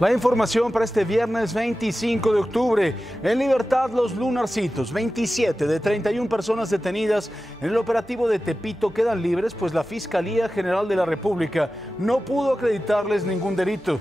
La información para este viernes 25 de octubre. En libertad los lunarcitos. 27 de 31 personas detenidas en el operativo de Tepito quedan libres, pues la Fiscalía General de la República no pudo acreditarles ningún delito.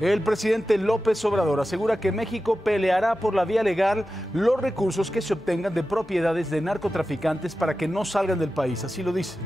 El presidente López Obrador asegura que México peleará por la vía legal los recursos que se obtengan de propiedades de narcotraficantes para que no salgan del país. Así lo dice.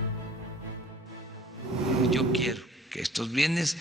Yo quiero que estos bienes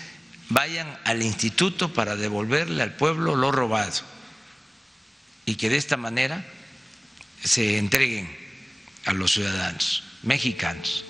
vayan al instituto para devolverle al pueblo lo robado y que de esta manera se entreguen a los ciudadanos mexicanos.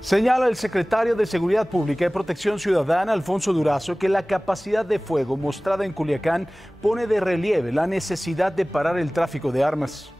Señala el secretario de Seguridad Pública y Protección Ciudadana, Alfonso Durazo, que la capacidad de fuego mostrada en Culiacán pone de relieve la necesidad de parar el tráfico de armas.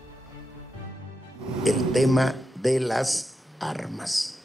El tema de las armas.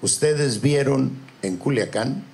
Ustedes vieron en Culiacán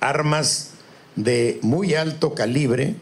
armas de muy alto calibre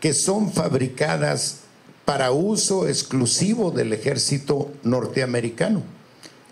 que son fabricadas para uso exclusivo del ejército norteamericano.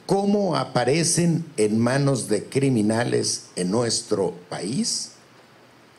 ¿Cómo aparecen en manos de criminales en nuestro país?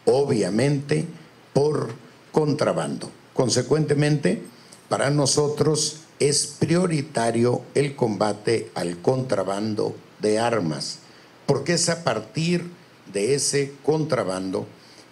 Obviamente por contrabando. Consecuentemente, para nosotros es prioritario el combate al contrabando de armas, porque es a partir de ese contrabando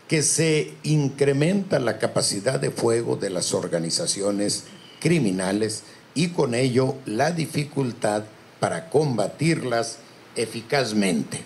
que se incrementa la capacidad de fuego de las organizaciones criminales y con ello la dificultad para combatirlas eficazmente.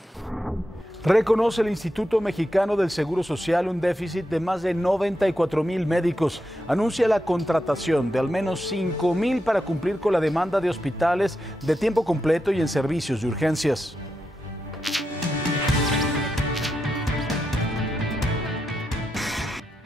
Reconoce el Instituto Mexicano del Seguro Social un déficit de más de 94 mil médicos. Anuncia la contratación de al menos 5 mil para cumplir con la demanda de hospitales de tiempo completo y en servicios de urgencias.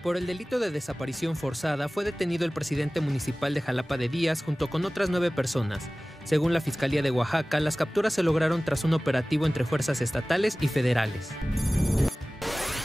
Por el delito de desaparición forzada fue detenido el presidente municipal de Jalapa de Díaz junto con otras nueve personas. Según la Fiscalía de Oaxaca, las capturas se lograron tras un operativo entre fuerzas estatales y federales.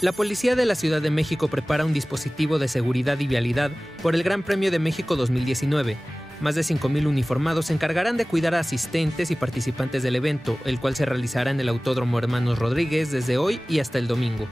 La Policía de la Ciudad de México prepara un dispositivo de seguridad y vialidad por el Gran Premio de México 2019. Más de 5.000 uniformados se encargarán de cuidar a asistentes y participantes del evento, el cual se realizará en el Autódromo Hermanos Rodríguez desde hoy y hasta el domingo.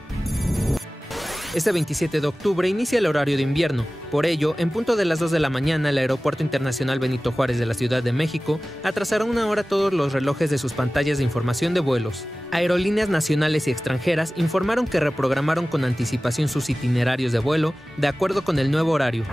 Este 27 de octubre inicia el horario de invierno. Por ello, en punto de las 2 de la mañana, el Aeropuerto Internacional Benito Juárez de la Ciudad de México atrasará una hora todos los relojes de sus pantallas de información de vuelos. Aerolíneas nacionales y extranjeras informaron que reprogramaron con anticipación sus itinerarios de vuelo de acuerdo con el nuevo horario.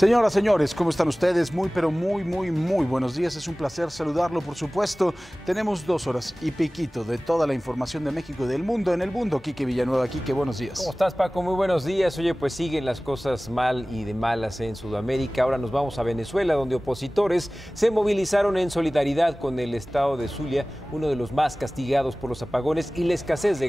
Señoras, señores, ¿cómo están ustedes? Muy, pero muy, muy, muy buenos días. Es un placer saludarlo, por supuesto. Tenemos dos horas y piquito de toda la información de México y del mundo en el mundo. Quique Villanueva, Quique, buenos días. ¿Cómo estás, Paco? Muy buenos días. Oye, pues siguen las cosas mal y de malas en Sudamérica. Ahora nos vamos a Venezuela, donde opositores se movilizaron en solidaridad con el estado de Zulia, uno de los más castigados por los apagones y la escasez de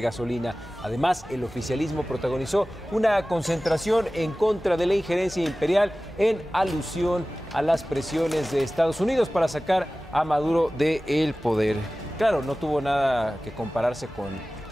gasolina. Además, el oficialismo protagonizó una concentración en contra de la injerencia imperial en alusión a las presiones de Estados Unidos para sacar a Maduro del poder. Claro, no tuvo nada que compararse con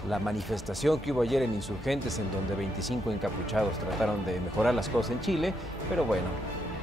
la manifestación que hubo ayer en Insurgentes, en donde 25 encapuchados trataron de mejorar las cosas en Chile, pero bueno,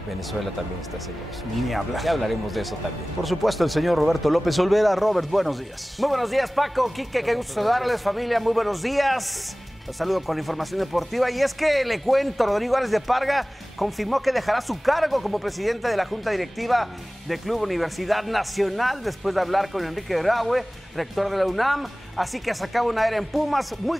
Venezuela también está celoso. Ni hablar. Ya hablaremos de eso también. Por supuesto, el señor Roberto López Olvera. Robert, buenos días. Muy buenos días, Paco, Quique, qué gusto saludarles, familia, muy buenos días. Los saludo con la información deportiva. Y es que le cuento, Rodrigo Álvarez de Parga confirmó que dejará su cargo como presidente de la Junta Directiva del Club Universidad Nacional después de hablar con Enrique Graue, rector de la UNAM. Así que sacaba una era en Pumas, muy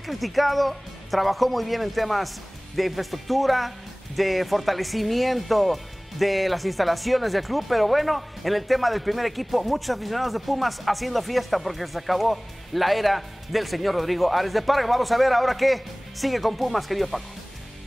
criticado, trabajó muy bien en temas de infraestructura, de fortalecimiento de las instalaciones del club, pero bueno, en el tema del primer equipo, muchos aficionados de Pumas haciendo fiesta porque se acabó la era del señor Rodrigo Ares de Parga. Vamos a ver ahora qué sigue con Pumas, querido Paco.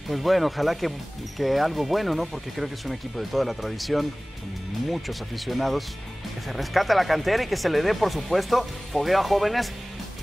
Pues bueno, ojalá que, que, algo bueno, ¿no? Porque creo que es un equipo de toda la tradición, con muchos aficionados. Que se rescate la cantera y que se le dé, por supuesto, fogueo a jóvenes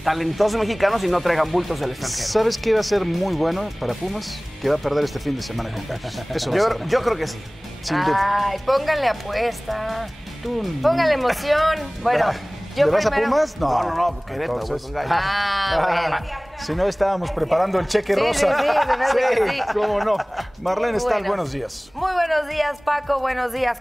talentosos mexicanos y no traigan bultos del extranjero. ¿Sabes qué va a ser muy bueno para Pumas? Que va a perder este fin de semana con Eso yo, yo creo que sí. Ay, pónganle apuesta. Tú... Pónganle emoción. Bueno, yo ¿Le vas a Pumas? No, no, no, Querétaro, Ah, bueno. Si no, estábamos preparando el cheque Sí, rosa. sí, sí, sí. cómo no. Marlene Stahl, Bueno. buenos días. Muy buenos días, Paco. Buenos días,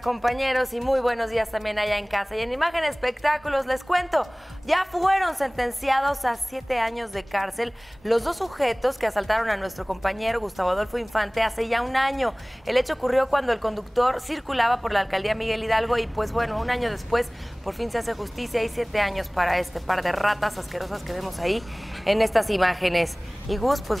compañeros. Y muy buenos días también allá en casa. Y en Imagen Espectáculos les cuento, ya fueron sentenciados a siete años de cárcel los dos sujetos que asaltaron a nuestro compañero Gustavo Adolfo Infante hace ya un año. El hecho ocurrió cuando el conductor circulaba por la alcaldía Miguel Hidalgo y pues bueno, un año después por fin se hace justicia y siete años para este par de ratas asquerosas que vemos ahí en estas imágenes. Y Gus, pues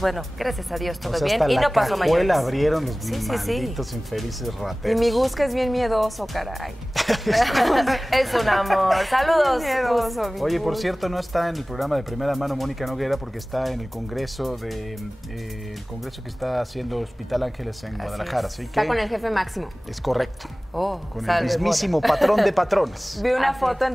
bueno, gracias a Dios todo O sea, bien hasta y la no pasó mayores. abrieron los Sí, sí, sí. malditos infelices Y rateros. mi Gus que es bien miedoso, caray. es un amor. Saludos. Gus. miedoso, mi Oye, por Gus. cierto, no está en el programa de primera mano Mónica Noguera porque está en el congreso de eh, el congreso que está haciendo Hospital Ángeles en Guadalajara. Así que Está con el jefe máximo. es correcto. Oh, Con el mismísimo patrón de patrones. Vi una Así foto en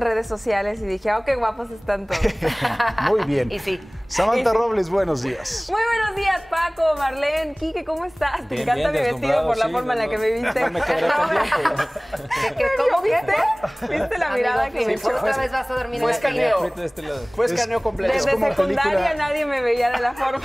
redes sociales y dije, oh, qué guapos están todos. Muy bien. Y sí. Samantha Robles, buenos días. Muy buenos días, Paco, Marlene, Quique, ¿cómo estás? Me Bien, encanta bien, mi vestido por la sí, forma en la que me viste. No me quedaría tan bien, pero ¿Qué, qué, ¿Cómo viste? ¿Viste la Amigo, mirada que me echó? otra vez vas a dormir Fue en escaneo. de este lado. Fue escaneo completo. Desde como secundaria película- nadie me veía de la forma.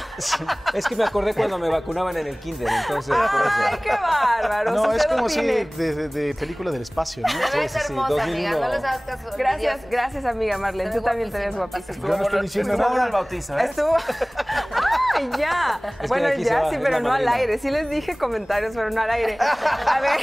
Es que me acordé cuando me vacunaban en el kinder, entonces por Ay, eso. qué bárbaro. No, es como si de, de- de película del espacio, ¿no? Te ves sí, sí, hermosa, amiga. 2001. No les hagas caso. Gracias, gracias, amiga Marlene. Te Tú también te ves guapísima. Yo no estoy diciendo nada. bautizo, ¿eh? Estuvo. ¡Ay, ya! bueno, ya va, sí, pero no al aire. Sí les dije comentarios, pero no al aire. A ver.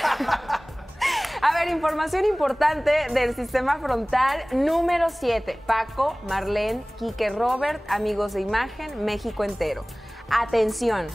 A ver, información importante del sistema frontal número 7. Paco, Marlene, Quique, Robert, amigos de imagen, México entero. Atención.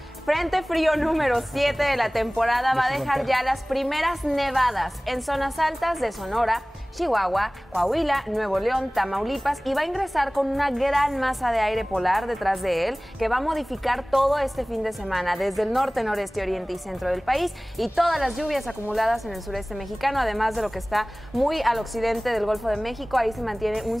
Frente frío número 7 de la temporada va a dejar ya las primeras nevadas en zonas altas de Sonora, Chihuahua, Coahuila, Nuevo León, Tamaulipas y va a ingresar con una gran masa de aire polar detrás de él que va a modificar todo este fin de semana desde el norte, noreste, oriente y centro del país y todas las lluvias acumuladas en el sureste mexicano, además de lo que está muy al occidente del Golfo de México, ahí se mantiene un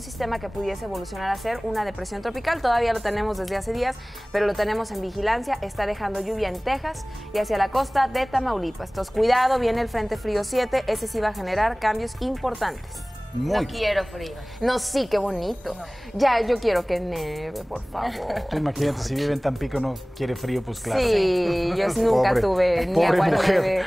sistema que pudiese evolucionar a ser una depresión tropical, todavía lo tenemos desde hace días, pero lo tenemos en vigilancia, está dejando lluvia en Texas y hacia la costa de Tamaulipas. Entonces, cuidado, viene el Frente Frío 7, ese sí va a generar cambios importantes. です。Muy No quiero frío. No, sí, qué bonito. Ya, yo quiero que nieve, por favor. Tú imagínate, si vive en Tampico no quiere frío, pues claro. Sí, yo nunca Pobre- tuve ni pobre agua mujer. nieve,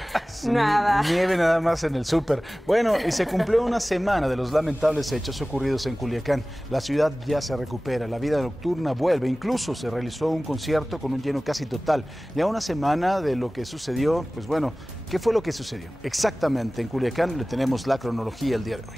Sí, nada. Nieve nada más en el súper. Bueno, y se cumplió una semana de los lamentables hechos ocurridos en Culiacán. La ciudad ya se recupera, la vida nocturna vuelve. Incluso se realizó un concierto con un lleno casi total. Ya una semana de lo que sucedió, pues bueno, ¿qué fue lo que sucedió? Exactamente, en Culiacán le tenemos la cronología el día de hoy.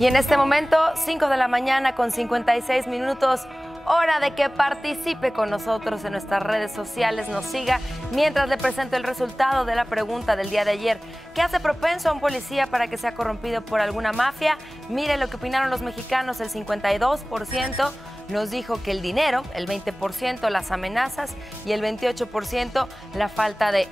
Y en este momento, 5 de la mañana con 56 minutos. Hora de que participe con nosotros en nuestras redes sociales, nos siga mientras le presento el resultado de la pregunta del día de ayer. ¿Qué hace propenso a un policía para que sea corrompido por alguna mafia? Mire lo que opinaron los mexicanos, el 52% nos dijo que el dinero, el 20% las amenazas y el 28% la falta de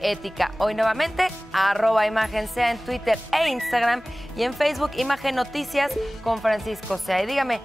ética. Hoy nuevamente, arroba imagen sea en Twitter e Instagram y en Facebook Imagen Noticias con Francisco Sea. Y dígame,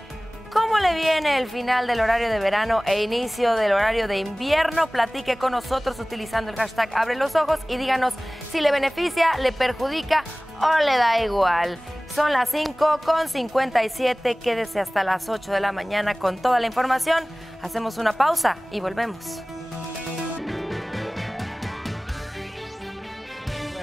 ¿Cómo le viene el final del horario de verano e inicio del horario de invierno? Platique con nosotros utilizando el hashtag Abre los Ojos y díganos si le beneficia, le perjudica o le da igual. Son las 5 con 57. Quédese hasta las 8 de la mañana con toda la información. Hacemos una pausa y volvemos.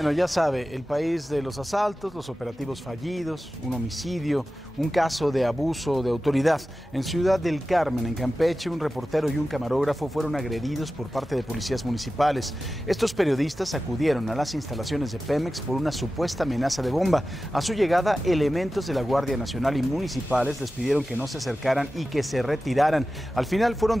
Bueno, ya sabe, el país de los asaltos, los operativos fallidos, un homicidio, un caso de abuso de autoridad. En Ciudad del Carmen, en Campeche, un reportero y un camarógrafo fueron agredidos por parte de policías municipales. Estos periodistas acudieron a las instalaciones de Pemex por una supuesta amenaza de bomba. A su llegada, elementos de la Guardia Nacional y municipales les pidieron que no se acercaran y que se retiraran. Al final fueron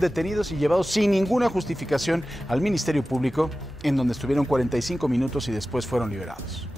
detenidos y llevados sin ninguna justificación al Ministerio Público, en donde estuvieron 45 minutos y después fueron liberados.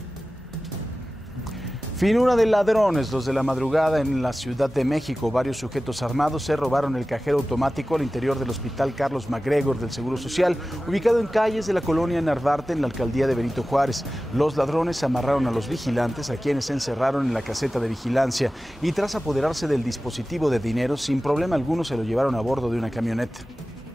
Finura de ladrones, los de la madrugada en la Ciudad de México. Varios sujetos armados se robaron el cajero automático al interior del Hospital Carlos MacGregor del Seguro Social, ubicado en calles de la colonia Narvarte en la alcaldía de Benito Juárez. Los ladrones amarraron a los vigilantes, a quienes se encerraron en la caseta de vigilancia y tras apoderarse del dispositivo de dinero, sin problema alguno se lo llevaron a bordo de una camioneta.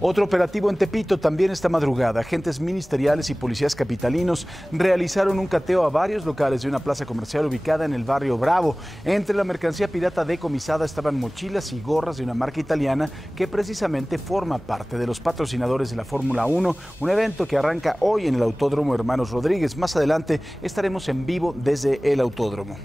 Otro operativo en Tepito también esta madrugada. Agentes ministeriales y policías capitalinos realizaron un cateo a varios locales de una plaza comercial ubicada en el barrio Bravo. Entre la mercancía pirata decomisada estaban mochilas y gorras de una marca italiana que precisamente forma parte de los patrocinadores de la Fórmula 1, un evento que arranca hoy en el Autódromo Hermanos Rodríguez. Más adelante estaremos en vivo desde el autódromo.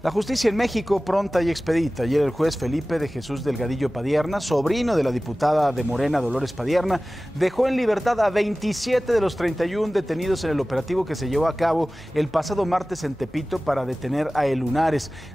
La justicia en México pronta y expedita. Ayer el juez Felipe de Jesús Delgadillo Padierna, sobrino de la diputada de Morena Dolores Padierna, dejó en libertad a 27 de los 31 detenidos en el operativo que se llevó a cabo el pasado martes en Tepito para detener a El.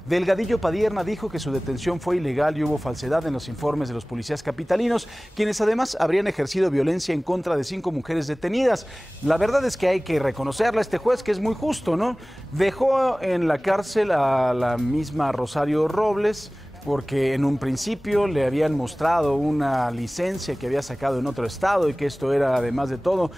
Delgadillo Padierna dijo que su detención fue ilegal y hubo falsedad en los informes de los policías capitalinos, quienes además habrían ejercido violencia en contra de cinco mujeres detenidas. La verdad es que hay que reconocerle a este juez que es muy justo, ¿no? Dejó en la cárcel a la misma Rosario Robles porque en un principio le habían mostrado una licencia que había sacado en otro estado y que esto era, además de todo,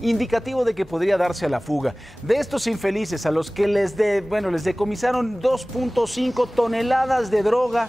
indicativo de que podría darse a la fuga. De estos infelices a los que les, de, bueno, les decomisaron 2.5 toneladas de droga,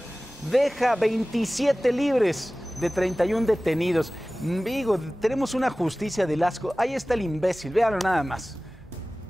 deja 27 libres de 31 detenidos. Digo, tenemos una justicia de asco. Ahí está el imbécil, véanlo nada más.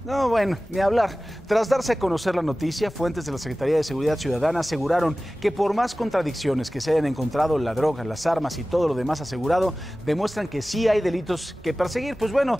No, bueno, ni hablar. Tras darse a conocer la noticia, fuentes de la Secretaría de Seguridad Ciudadana aseguraron que por más contradicciones que se hayan encontrado, la droga, las armas y todo lo demás asegurado, demuestran que sí hay delitos que perseguir. Pues bueno,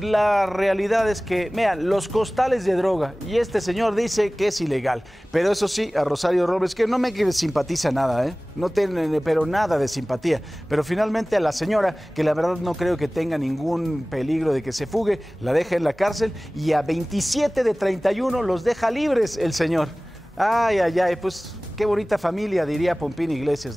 la realidad es que, vean, los costales de droga, y este señor dice que es ilegal. Pero eso sí, a Rosario Robles, que no me simpatiza nada, ¿eh? No tiene, pero nada de simpatía. Pero finalmente a la señora, que la verdad no creo que tenga ningún peligro de que se fugue, la deja en la cárcel y a 27 de 31 los deja libres el señor. Ay, ay, ay, pues qué bonita familia, diría Pompín Iglesias,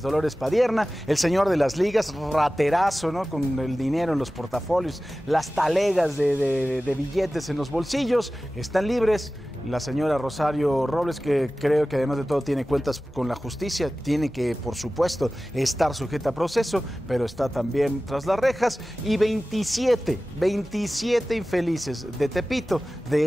Dolores Padierna, el señor de las ligas, raterazo, ¿no? Con el dinero en los portafolios, las talegas de, de billetes en los bolsillos, están libres la señora Rosario Robles, que creo que además de todo tiene cuentas con la justicia, tiene que, por supuesto, estar sujeta a proceso, pero está también tras las rejas. Y 27, 27 infelices de Tepito, de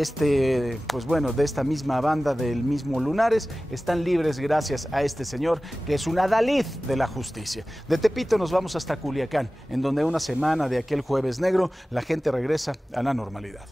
este, pues bueno, de esta misma banda del mismo Lunares, están libres gracias a este señor, que es un adalid de la justicia. De Tepito nos vamos hasta Culiacán, en donde una semana de aquel jueves negro, la gente regresa a la normalidad.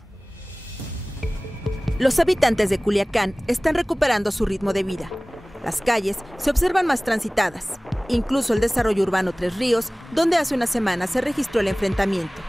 Los habitantes de Culiacán están recuperando su ritmo de vida. Las calles se observan más transitadas, incluso el desarrollo urbano Tres Ríos, donde hace una semana se registró el enfrentamiento.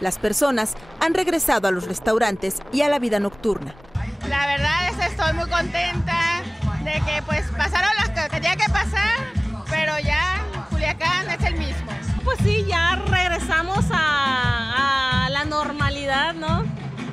Las personas han regresado a los restaurantes y a la vida nocturna. La verdad es que estoy muy contenta de que pues pasaron las que tenía que pasar, pero ya Culiacán es el mismo. Pues sí, ya regresamos a, a la normalidad, ¿no?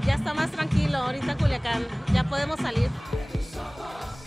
ya está más tranquilo ahorita Culiacán, ya podemos salir.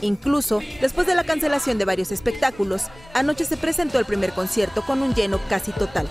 Incluso, después de la cancelación de varios espectáculos, anoche se presentó el primer concierto con un lleno casi total.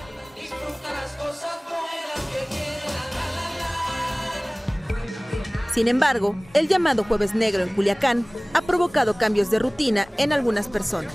Sin embargo, el llamado Jueves Negro en Culiacán ha provocado cambios de rutina en algunas personas.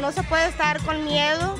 No se puede estar con miedo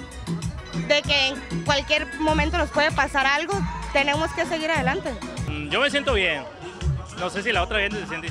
de que en cualquier momento nos puede pasar algo. Tenemos que seguir adelante. Yo me siento bien. No sé si la otra gente se siente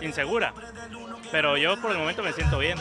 insegura, pero yo por el momento me siento bien.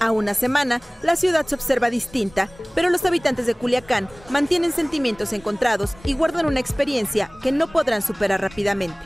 A una semana, la ciudad se observa distinta, pero los habitantes de Culiacán mantienen sentimientos encontrados y guardan una experiencia que no podrán superar rápidamente.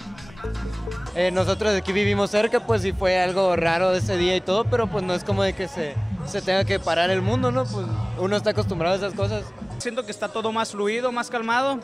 Eh, nosotros aquí vivimos cerca, pues sí fue algo raro ese día y todo, pero pues no es como de que se, se tenga que parar el mundo, ¿no? Pues uno está acostumbrado a esas cosas. Siento que está todo más fluido, más calmado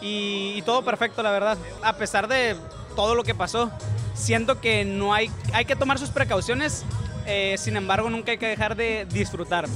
y, todo perfecto, la verdad. A pesar de todo lo que pasó, siento que no hay, hay que tomar sus precauciones, eh, sin embargo nunca hay que dejar de disfrutar.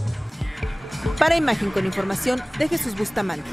Para Imagen con Información de Jesús Bustamante.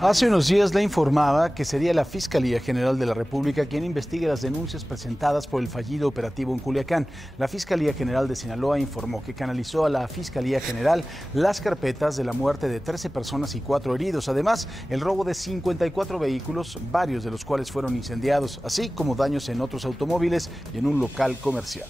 Hace unos días le informaba que sería la Fiscalía General de la República quien investigue las denuncias presentadas por el fallido operativo en Culiacán. La Fiscalía General de Sinaloa informó que canalizó a la Fiscalía General las carpetas de la muerte de 13 personas y 4 heridos. Además, el robo de 54 vehículos, varios de los cuales fueron incendiados, así como daños en otros automóviles y en un local comercial.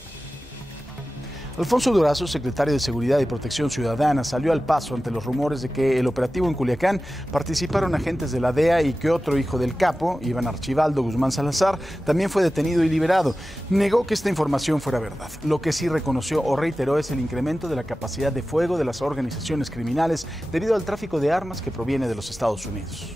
Alfonso Durazo, secretario de Seguridad y Protección Ciudadana, salió al paso ante los rumores de que el operativo en Culiacán participaron agentes de la DEA y que otro hijo del capo, Iván Archibaldo Guzmán Salazar, también fue detenido y liberado. Negó que esta información fuera verdad. Lo que sí reconoció o reiteró es el incremento de la capacidad de fuego de las organizaciones criminales debido al tráfico de armas que proviene de los Estados Unidos.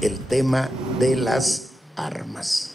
El tema de las armas.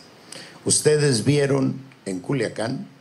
Ustedes vieron en Culiacán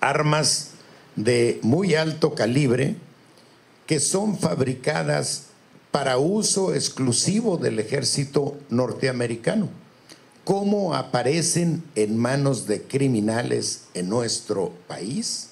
armas de muy alto calibre que son fabricadas para uso exclusivo del ejército norteamericano. ¿Cómo aparecen en manos de criminales en nuestro país?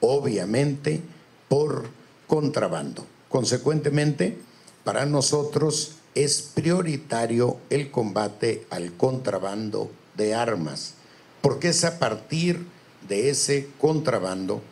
Obviamente por contrabando. Consecuentemente, para nosotros es prioritario el combate al contrabando de armas, porque es a partir de ese contrabando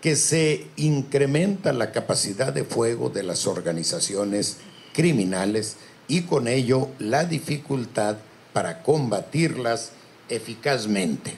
que se incrementa la capacidad de fuego de las organizaciones criminales y con ello la dificultad para combatirlas eficazmente.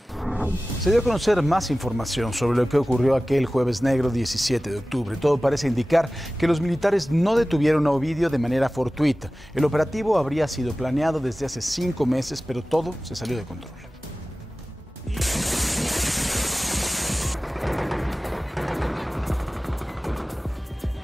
Se dio a conocer más información sobre lo que ocurrió aquel jueves negro 17 de octubre. Todo parece indicar que los militares no detuvieron a Ovidio de manera fortuita. El operativo habría sido planeado desde hace cinco meses, pero todo se salió de control.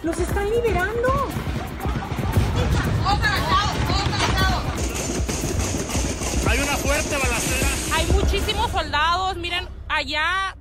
¡Los están liberando! Hay una fuerte balacera. Hay muchísimos soldados, miren, allá.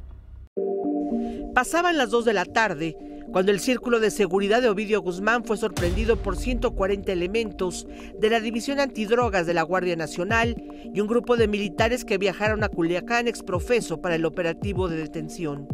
Pasaban las 2 de la tarde cuando el círculo de seguridad de Ovidio Guzmán fue sorprendido por 140 elementos de la División Antidrogas de la Guardia Nacional y un grupo de militares que viajaron a Culiacán exprofeso para el operativo de detención.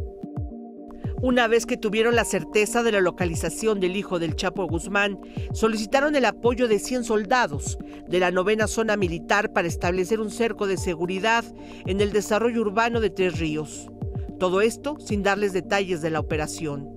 Una vez que tuvieron la certeza de la localización del hijo del Chapo Guzmán, solicitaron el apoyo de 100 soldados de la novena zona militar para establecer un cerco de seguridad en el desarrollo urbano de Tres Ríos. Todo esto sin darles detalles de la operación.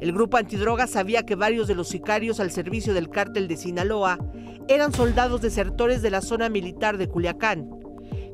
El grupo antidroga sabía que varios de los sicarios al servicio del cártel de Sinaloa eran soldados desertores de la zona militar de Culiacán.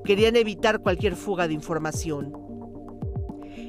Querían evitar cualquier fuga de información.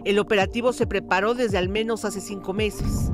El operativo se preparó desde al menos hace cinco meses.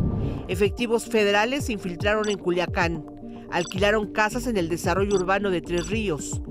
Efectivos federales se infiltraron en Culiacán, alquilaron casas en el desarrollo urbano de Tres Ríos.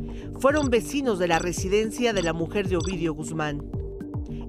Fueron vecinos de la residencia de la mujer de Ovidio Guzmán.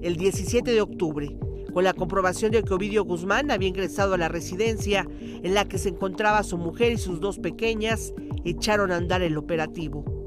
El 17 de octubre, con la comprobación de que Ovidio Guzmán había ingresado a la residencia en la que se encontraba su mujer y sus dos pequeñas, echaron a andar el operativo.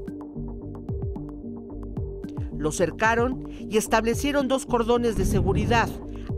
Lo cercaron y establecieron dos cordones de seguridad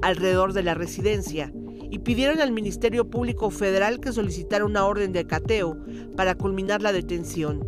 alrededor de la residencia y pidieron al Ministerio Público Federal que solicitara una orden de cateo para culminar la detención,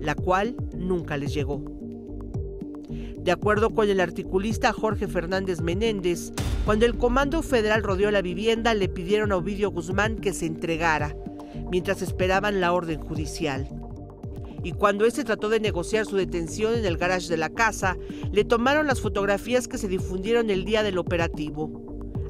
la cual nunca les llegó. De acuerdo con el articulista Jorge Fernández Menéndez, cuando el Comando Federal rodeó la vivienda le pidieron a Ovidio Guzmán que se entregara, mientras esperaban la orden judicial y cuando éste trató de negociar su detención en el garage de la casa, le tomaron las fotografías que se difundieron el día del operativo,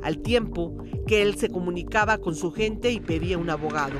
al tiempo que él se comunicaba con su gente y pedía un abogado.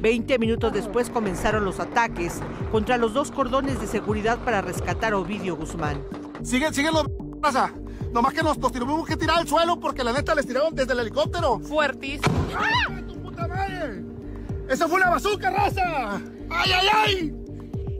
Veinte minutos después comenzaron los ataques contra los dos cordones de seguridad para rescatar a Ovidio Guzmán. Sigue, sigue los pasa. Nomás que nos, nos tuvimos que tirar al suelo porque la neta les tiraron desde el helicóptero. Fuertísimo. ¡Ah! ¡Tu puta madre! ¡Esa fue una bazooka, raza! ¡Ay, ay, ay!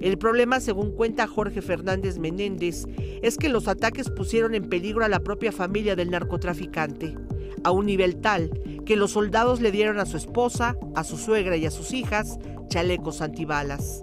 El problema, según cuenta Jorge Fernández Menéndez, es que los ataques pusieron en peligro a la propia familia del narcotraficante, a un nivel tal que los soldados le dieron a su esposa, a su suegra y a sus hijas chalecos antibalas.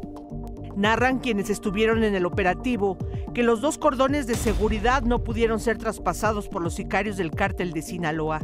Narran quienes estuvieron en el operativo que los dos cordones de seguridad no pudieron ser traspasados por los sicarios del cártel de Sinaloa.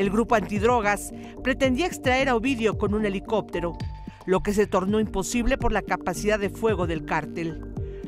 El grupo antidrogas pretendía extraer a Ovidio con un helicóptero, lo que se tornó imposible por la capacidad de fuego del cártel.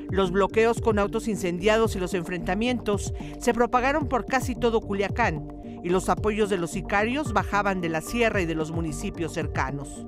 Los bloqueos con autos incendiados y los enfrentamientos se propagaron por casi todo Culiacán y los apoyos de los sicarios bajaban de la sierra y de los municipios cercanos.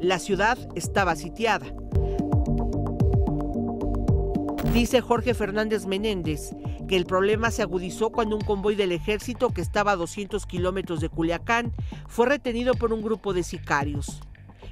La ciudad estaba sitiada. Dice Jorge Fernández Menéndez que el problema se agudizó cuando un convoy del ejército que estaba a 200 kilómetros de Culiacán fue retenido por un grupo de sicarios.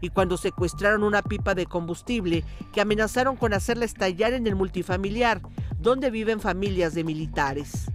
y cuando secuestraron una pipa de combustible que amenazaron con hacerla estallar en el multifamiliar, donde viven familias de militares.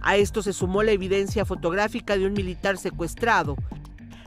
A esto se sumó la evidencia fotográfica de un militar secuestrado,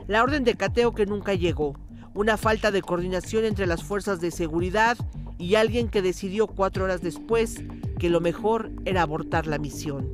la orden de cateo que nunca llegó, una falta de coordinación entre las fuerzas de seguridad y alguien que decidió cuatro horas después que lo mejor era abortar la misión.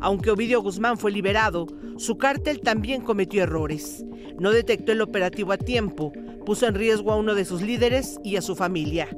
Aunque Ovidio Guzmán fue liberado, su cártel también cometió errores. No detectó el operativo a tiempo, puso en riesgo a uno de sus líderes y a su familia.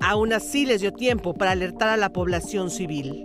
Aún así les dio tiempo para alertar a la población civil.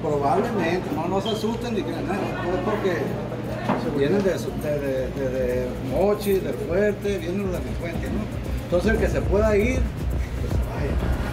Probablemente, no, no se asusten ni que nada, porque vienen de, de, de, de, Fuerte, vienen los delincuentes, ¿no? Entonces el que se pueda ir, pues se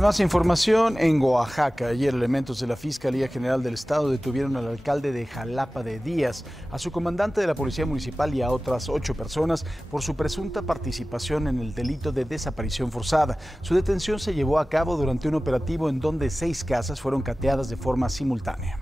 Más información en Oaxaca. Ayer elementos de la Fiscalía General del Estado detuvieron al alcalde de Jalapa de Díaz, a su comandante de la Policía Municipal y a otras ocho personas por su presunta participación en el delito de desaparición forzada. Su detención se llevó a cabo durante un operativo en donde seis casas fueron cateadas de forma simultánea.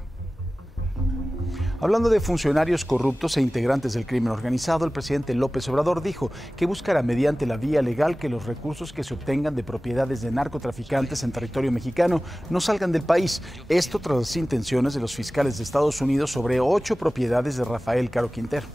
Hablando de funcionarios corruptos e integrantes del crimen organizado, el presidente López Obrador dijo que buscará mediante la vía legal que los recursos que se obtengan de propiedades de narcotraficantes en territorio mexicano no salgan del país. Esto tras las intenciones de los fiscales de Estados Unidos sobre ocho propiedades de Rafael Caro Quintero.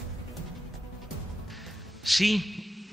Sí,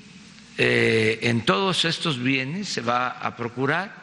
eh, en todos estos bienes se va a procurar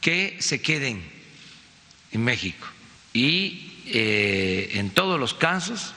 que se queden en México y eh, en todos los casos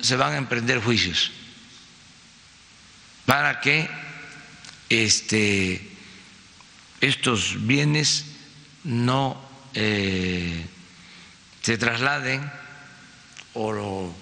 se van a emprender juicios para que este, estos bienes no eh, se trasladen o lo,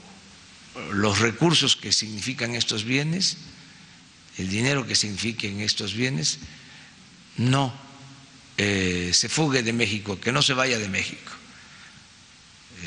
los recursos que significan estos bienes, el dinero que signifiquen estos bienes, no eh, se fugue de México, que no se vaya de México.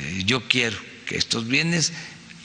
Eh, yo quiero que estos bienes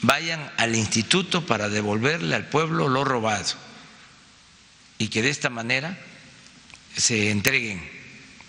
vayan al instituto para devolverle al pueblo lo robado y que de esta manera se entreguen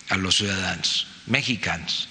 a los ciudadanos mexicanos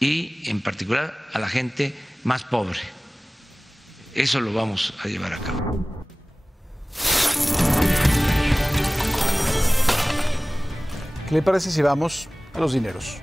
y en particular a la gente más pobre. Eso lo vamos a llevar a cabo. ¿Qué le parece si vamos a los dineros?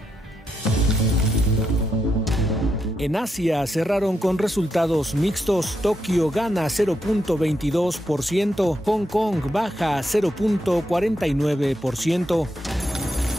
En Asia cerraron con resultados mixtos. Tokio gana 0.22%, Hong Kong baja 0.49%.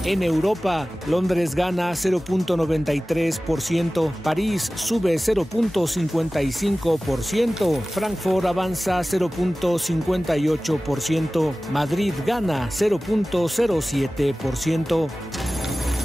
En Europa, Londres gana 0.93%, París sube 0.55%, Frankfurt avanza 0.58%, Madrid gana 0.07%.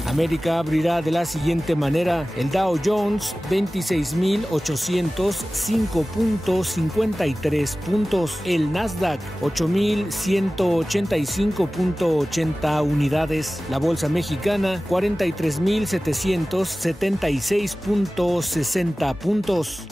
América abrirá de la siguiente manera. El Dow Jones 26.805.53 puntos. El Nasdaq 8.185.80 unidades. La Bolsa Mexicana 43.776.60 puntos.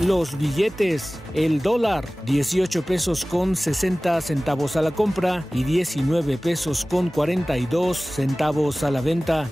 Los billetes, el dólar, 18 pesos con 60 centavos a la compra y 19 pesos con 42 centavos a la venta.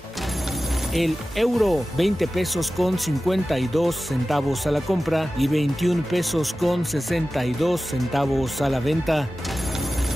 El euro, 20 pesos con 52 centavos a la compra y 21 pesos con 62 centavos a la venta.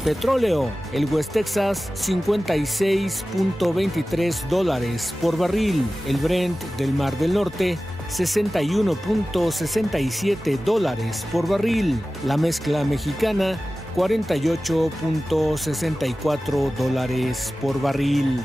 Petróleo, el West Texas 56.23 dólares por barril, el Brent del Mar del Norte 61.67 dólares por barril. La mezcla mexicana 48.64 dólares por barril.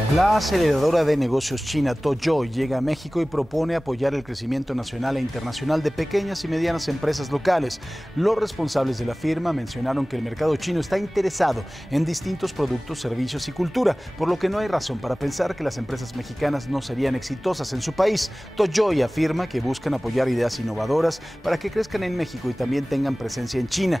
La aceleradora de negocios china Toyo llega a México y propone apoyar el crecimiento nacional e internacional de pequeñas y medianas empresas locales. Los responsables de la firma mencionaron que el mercado chino está interesado en distintos productos, servicios y cultura, por lo que no hay razón para pensar que las empresas mexicanas no serían exitosas en su país. Toyoy afirma que buscan apoyar ideas innovadoras para que crezcan en México y también tengan presencia en China,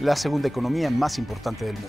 la segunda economía más importante del mundo.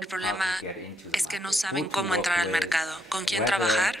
El problema es que no saben cómo entrar al mercado, con quién trabajar,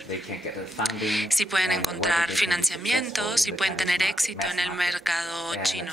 si pueden encontrar financiamiento, si pueden tener éxito en el mercado chino.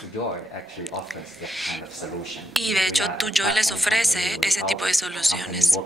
Y de hecho, Tujoy les ofrece ese tipo de soluciones.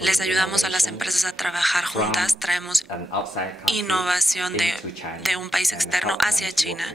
Les ayudamos a las empresas a trabajar juntas, traemos innovación de, de un país externo hacia China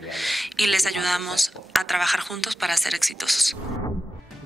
y les ayudamos a trabajar juntos para ser exitosos.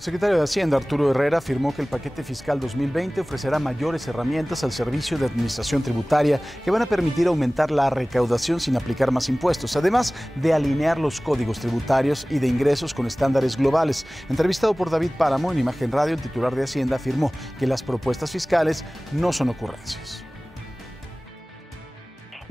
Secretario de Hacienda, Arturo Herrera, afirmó que el paquete fiscal 2020 ofrecerá mayores herramientas al servicio de administración tributaria que van a permitir aumentar la recaudación sin aplicar más impuestos, además de alinear los códigos tributarios y de ingresos con estándares globales. Entrevistado por David Páramo en Imagen Radio, el titular de Hacienda afirmó que las propuestas fiscales no son ocurrencias.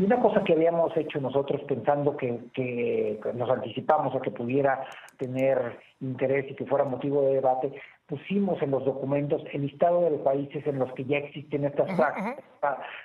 Y una cosa que habíamos hecho nosotros pensando que, nos anticipamos a que pudiera tener interés y que fuera motivo de debate, pusimos en los documentos el listado de los países en los que ya existen estas prácticas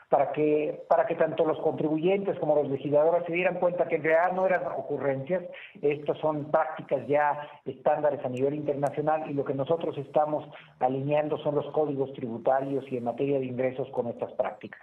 para, que para que tanto los contribuyentes como los legisladores se dieran cuenta que en realidad no eran ocurrencias, estas son prácticas ya estándares a nivel internacional y lo que nosotros estamos alineando son los códigos tributarios y en materia de ingresos con estas prácticas.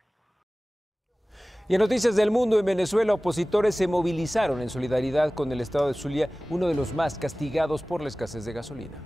Y en noticias del mundo, en Venezuela, opositores se movilizaron en solidaridad con el estado de Zulia, uno de los más castigados por la escasez de gasolina.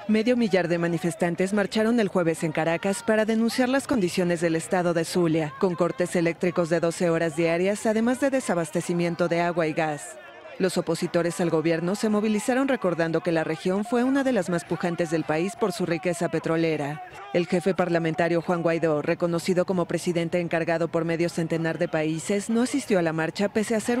Medio millar de manifestantes marcharon el jueves en Caracas para denunciar las condiciones del estado de Zulia, con cortes eléctricos de 12 horas diarias, además de desabastecimiento de agua y gas. Los opositores al gobierno se movilizaron recordando que la región fue una de las más pujantes del país por su riqueza petrolera. El jefe parlamentario Juan Guaidó, reconocido como presidente encargado por medio centenar de países, no asistió a la marcha pese a ser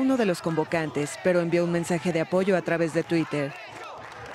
uno de los convocantes, pero envió un mensaje de apoyo a través de Twitter.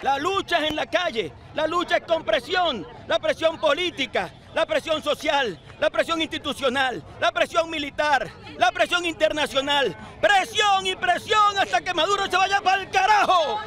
La lucha es en la calle, la lucha es con presión, la presión política, la presión social, la presión institucional, la presión militar, la presión internacional. Presión y presión hasta que Maduro se vaya para el carajo.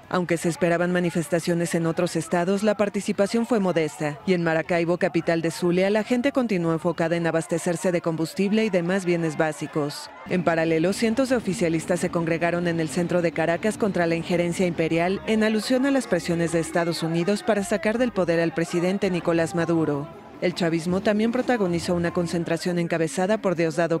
Aunque se esperaban manifestaciones en otros estados, la participación fue modesta y en Maracaibo, capital de Zulia, la gente continuó enfocada en abastecerse de combustible y demás bienes básicos. En paralelo, cientos de oficialistas se congregaron en el centro de Caracas contra la injerencia imperial en alusión a las presiones de Estados Unidos para sacar del poder al presidente Nicolás Maduro. El chavismo también protagonizó una concentración encabezada por Diosdado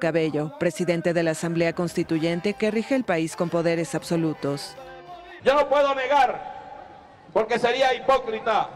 Cabello, presidente de la Asamblea Constituyente que rige el país con poderes absolutos. Yo no puedo negar, porque sería hipócrita,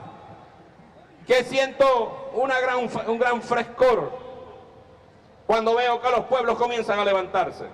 que siento una gran, un gran frescor cuando veo que los pueblos comienzan a levantarse.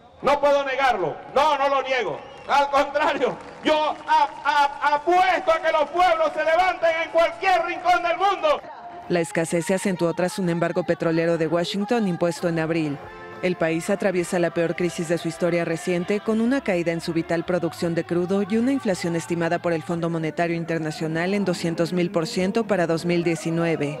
No puedo negarlo, no, no lo niego. Al contrario, yo apuesto a que los pueblos se levanten en cualquier rincón del mundo. La escasez se acentuó tras un embargo petrolero de Washington impuesto en abril. El país atraviesa la peor crisis de su historia reciente con una caída en su vital producción de crudo y una inflación estimada por el Fondo Monetario Internacional en 200 mil por ciento para 2019.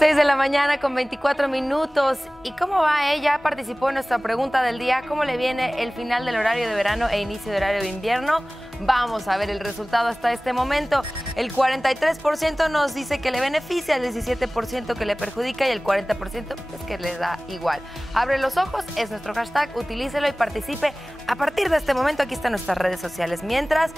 6 de la mañana con 24 minutos. ¿Y cómo va ella? Participó en nuestra pregunta del día. ¿Cómo le viene el final del horario de verano e inicio de horario de invierno? Vamos a ver el resultado hasta este momento. El 43% nos dice que le beneficia, el 17% que le perjudica y el 40% es que le da igual. Abre los ojos, es nuestro hashtag, utilícelo y participe. A partir de este momento aquí están nuestras redes sociales. Mientras,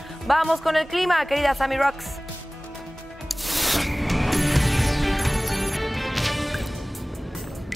vamos con el clima, querida Sammy Rocks.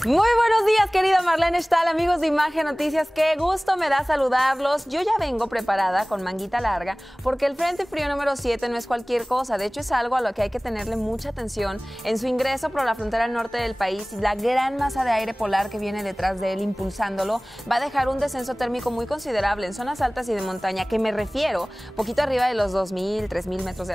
Muy buenos días, querida Marlene Stahl, amigos de Imagen Noticias. Qué gusto me da saludarlos. Yo ya vengo preparada con manguita larga porque el Frente Frío número 7 no es cualquier cosa. De hecho, es algo a lo que hay que tenerle mucha atención en su ingreso por la frontera norte del país. La gran masa de aire polar que viene detrás de él impulsándolo va a dejar un descenso térmico muy considerable en zonas altas y de montaña, que me refiero, poquito arriba de los 2.000, 3.000 metros de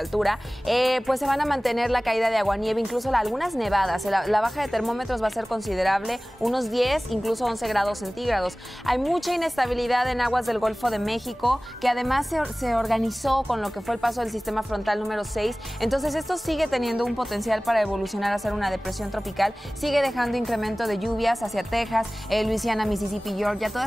altura, eh, pues se van a mantener la caída de agua nieve, incluso algunas nevadas. la baja de termómetros va a ser considerable unos 10, incluso 11 grados centígrados. Hay mucha inestabilidad en aguas del Golfo de México, que además se, organizó con lo que fue el paso del sistema frontal número 6. Entonces esto sigue teniendo un potencial para evolucionar a ser una depresión tropical, sigue dejando incremento de lluvias hacia Texas, eh, Luisiana, Mississippi, Georgia, toda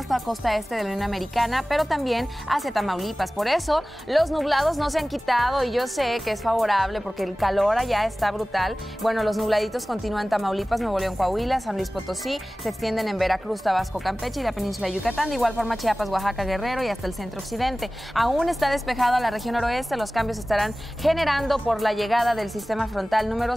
esta costa este de la Unión Americana, pero también hacia Tamaulipas. Por eso los nublados no se han quitado y yo sé que es favorable porque el calor allá está brutal. Bueno, los nubladitos continúan Tamaulipas, Nuevo León, Coahuila, San Luis Potosí, se extienden en Veracruz, Tabasco, Campeche y la península de Yucatán, de igual forma Chiapas, Oaxaca, Guerrero y hasta el centro occidente. Aún está despejado la región noroeste, los cambios estarán generando por la llegada del sistema frontal número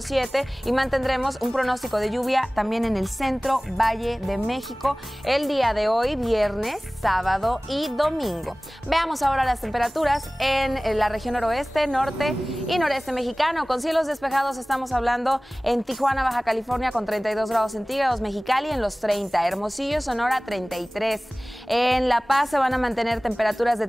7 y mantendremos un pronóstico de lluvia también en el centro Valle de México el día de hoy, viernes, sábado y domingo. Veamos ahora las temperaturas en la región noroeste, norte y noreste mexicano. Con cielos despejados estamos hablando en Tijuana, Baja California con 32 grados centígrados, Mexicali en los 30, Hermosillo, Sonora 33. En La Paz se van a mantener temperaturas de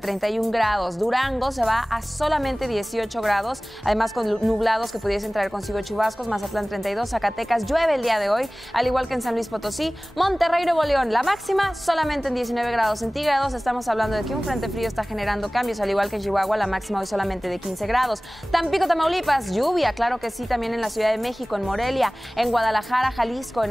31 grados, Durango se va a solamente 18 grados, además con nublados que pudiesen traer consigo chubascos, Mazatlán 32, Zacatecas llueve el día de hoy, al igual que en San Luis Potosí, Monterrey, Nuevo León, la máxima solamente en 19 grados centígrados, estamos hablando de que un frente frío está generando cambios, al igual que en Chihuahua, la máxima hoy solamente de 15 grados. Tampico, Tamaulipas, lluvia, claro que sí, también en la Ciudad de México, en Morelia, en Guadalajara, Jalisco, en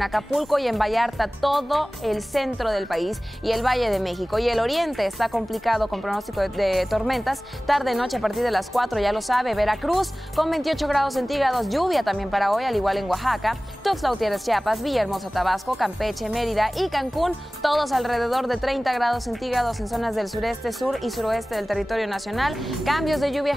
Acapulco y en Vallarta, todo el centro del país y el Valle de México. Y el oriente está complicado con pronóstico de, tormentas, tarde noche a partir de las 4, ya lo sabe, Veracruz con 28 grados centígrados, lluvia también para hoy, al igual en Oaxaca, Tuxtla Gutiérrez, Chiapas, Villahermosa, Tabasco, Campeche, Mérida y Cancún, todos alrededor de 30 grados centígrados en zonas del sureste, sur y suroeste del territorio nacional, cambios de lluvia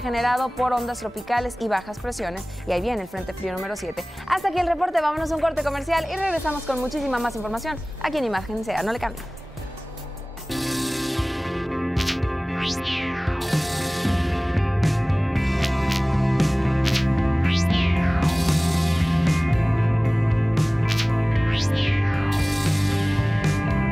generado por ondas tropicales y bajas presiones. Y ahí viene el Frente Frío número 7. Hasta aquí el reporte, vámonos a un corte comercial y regresamos con muchísima más información aquí en Imagen Sea. No le cambie.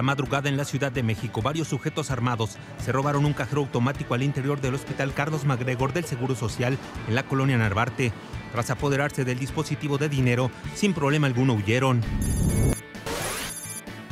Esta madrugada en la Ciudad de México, varios sujetos armados se robaron un cajero automático al interior del Hospital Carlos MacGregor del Seguro Social en la colonia Narvarte. Tras apoderarse del dispositivo de dinero, sin problema alguno huyeron.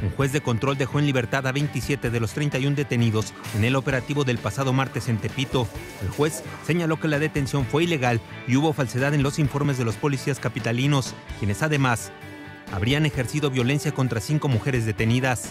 Un juez de control dejó en libertad a 27 de los 31 detenidos en el operativo del pasado martes en Tepito. El juez señaló que la detención fue ilegal y hubo falsedad en los informes de los policías capitalinos, quienes además habrían ejercido violencia contra cinco mujeres detenidas.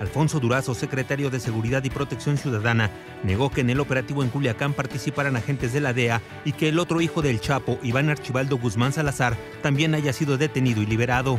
Alfonso Durazo, secretario de Seguridad y Protección Ciudadana, negó que en el operativo en Culiacán participaran agentes de la DEA y que el otro hijo del Chapo, Iván Archibaldo Guzmán Salazar, también haya sido detenido y liberado.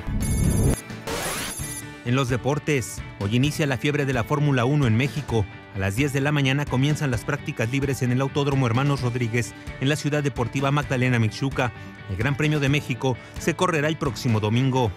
En los deportes, hoy inicia la fiebre de la Fórmula 1 en México. A las 10 de la mañana comienzan las prácticas libres en el Autódromo Hermanos Rodríguez en la ciudad deportiva Magdalena Mixuca. El Gran Premio de México se correrá el próximo domingo.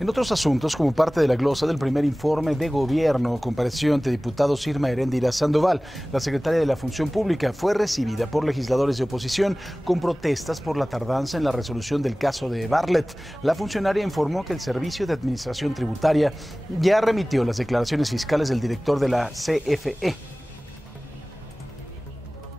En otros asuntos, como parte de la glosa del primer informe de gobierno, compareció ante diputados Irma Herendira Sandoval, la secretaria de la Función Pública, fue recibida por legisladores de oposición con protestas por la tardanza en la resolución del caso de Bartlett. La funcionaria informó que el Servicio de Administración Tributaria ya remitió las declaraciones fiscales del director de la CFE.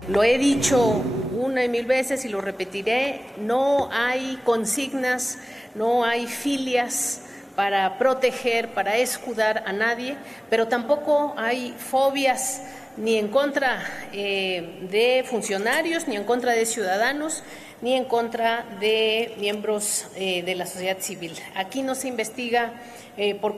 Lo he dicho una y mil veces y lo repetiré, no hay consignas, no hay filias para proteger, para escudar a nadie, pero tampoco hay fobias ni en contra eh, de funcionarios, ni en contra de ciudadanos, ni en contra de miembros eh, de la sociedad civil. Aquí no se investiga eh, por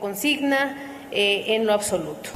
consigna en lo absoluto.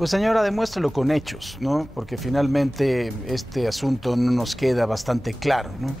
Pues señora, demuéstralo con hechos, ¿no? Porque finalmente este asunto no nos queda bastante claro, ¿no?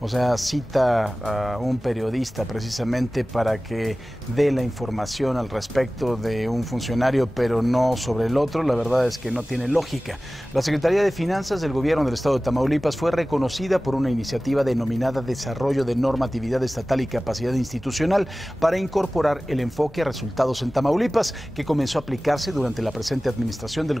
O sea, cita a un periodista precisamente para que dé la información al respecto de un funcionario, pero no sobre el otro. La verdad es que no tiene lógica. La Secretaría de Finanzas del Gobierno del Estado de Tamaulipas fue reconocida por una iniciativa denominada Desarrollo de Normatividad Estatal y Capacidad Institucional para incorporar el enfoque a resultados en Tamaulipas, que comenzó a aplicarse durante la presente administración del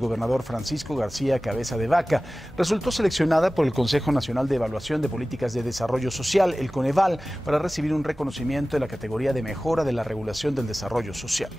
gobernador Francisco García Cabeza de Vaca. Resultó seleccionada por el Consejo Nacional de Evaluación de Políticas de Desarrollo Social, el Coneval, para recibir un reconocimiento en la categoría de mejora de la regulación del desarrollo social.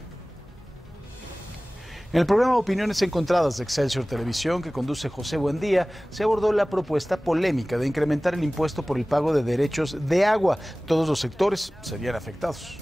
En el programa Opiniones Encontradas de Excelsior Televisión, que conduce José Buendía, se abordó la propuesta polémica de incrementar el impuesto por el pago de derechos de agua. Todos los sectores serían afectados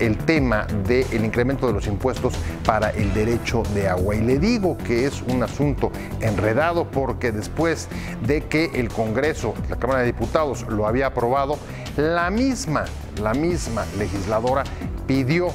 el tema del incremento de los impuestos para el derecho de agua. Y le digo que es un asunto enredado porque después de que el Congreso, la Cámara de Diputados, lo había aprobado, la misma, la misma legisladora pidió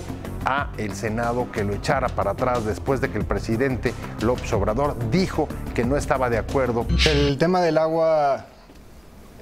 a el Senado que lo echara para atrás después de que el presidente López Obrador dijo que no estaba de acuerdo. El tema del agua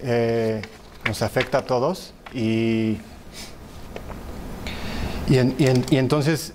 eh, nos afecta a todos y, y, y entonces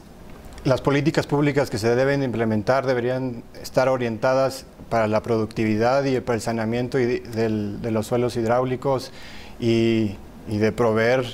las políticas públicas que se deben implementar deberían estar orientadas para la productividad y para el saneamiento de los suelos hidráulicos y, de proveer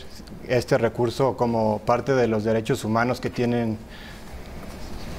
este recurso como parte de los derechos humanos que tienen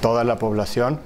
toda la población.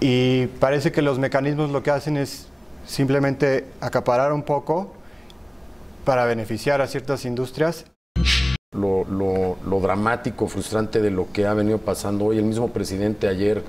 Y parece que los mecanismos lo que hacen es simplemente acaparar un poco para beneficiar a ciertas industrias. Lo, lo, dramático, frustrante de lo que ha venido pasando hoy, el mismo presidente ayer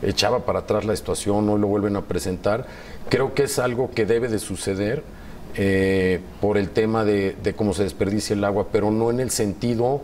echaba para atrás la situación, hoy lo vuelven a presentar. Creo que es algo que debe de suceder eh, por el tema de, cómo se desperdicia el agua, pero no en el sentido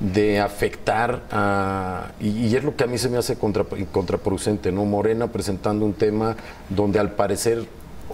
de afectar a... Y, es lo que a mí se me hace contraproducente, ¿no? Morena presentando un tema donde al parecer,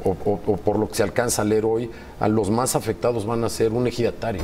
o, o por lo que se alcanza a leer hoy, a los más afectados van a ser un ejidatario.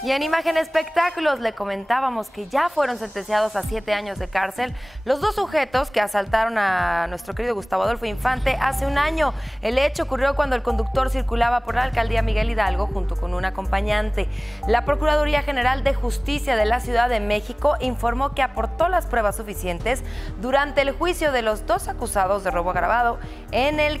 Y en Imagen Espectáculos le comentábamos que ya fueron sentenciados a siete años de cárcel los dos sujetos que asaltaron a nuestro querido Gustavo Adolfo Infante hace un año. El hecho ocurrió cuando el conductor circulaba por la alcaldía Miguel Hidalgo junto con un acompañante. La Procuraduría General de Justicia de la Ciudad de México informó que aportó las pruebas suficientes durante el juicio de los dos acusados de robo agravado, en el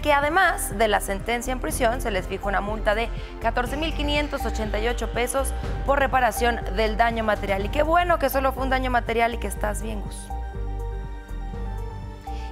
que además de la sentencia en prisión se les fijó una multa de 14.588 pesos por reparación del daño material. Y qué bueno que solo fue un daño material y que estás bien, Gus.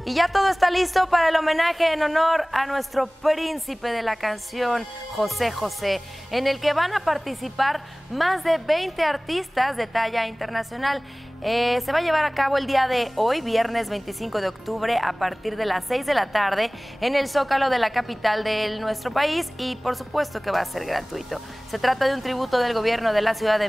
Y ya todo está listo para el homenaje en honor a nuestro príncipe de la canción, José José, en el que van a participar más de 20 artistas de talla internacional. Eh, se va a llevar a cabo el día de hoy, viernes 25 de octubre, a partir de las 6 de la tarde, en el Zócalo de la capital de nuestro país y por supuesto que va a ser gratuito. Se trata de un tributo del gobierno de la Ciudad de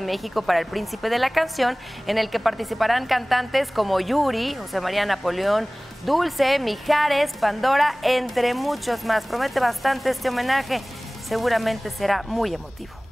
México para el príncipe de la canción, en el que participarán cantantes como Yuri, José María Napoleón, Dulce, Mijares, Pandora, entre muchos más. Promete bastante este homenaje, seguramente será muy emotivo.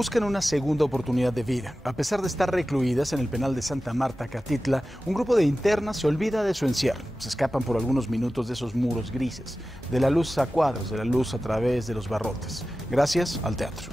Buscan una segunda oportunidad de vida. A pesar de estar recluidas en el penal de Santa Marta, Catitla, un grupo de internas se olvida de su encierro. Se escapan por algunos minutos de esos muros grises, de la luz a cuadros, de la luz a través de los barrotes, gracias al teatro.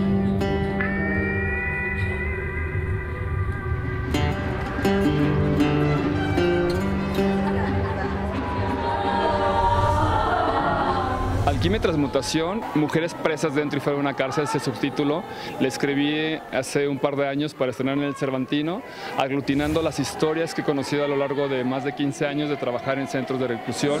Quimia Transmutación, Mujeres presas dentro y fuera de una cárcel, ese subtítulo, le escribí hace un par de años para estrenar en el Cervantino, aglutinando las historias que he conocido a lo largo de más de 15 años de trabajar en centros de reclusión.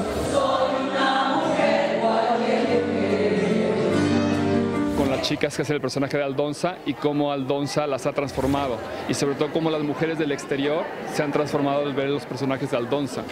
Con las chicas que hacen el personaje de Aldonza y cómo Aldonza las ha transformado y sobre todo cómo las mujeres del exterior se han transformado al ver los personajes de Aldonza.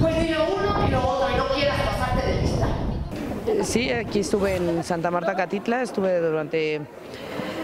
Pues ni uno ni lo otro y no quieras. Sí, aquí estuve en Santa Marta Catitla, estuve durante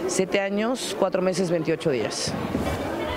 siete años, cuatro meses, 28 días.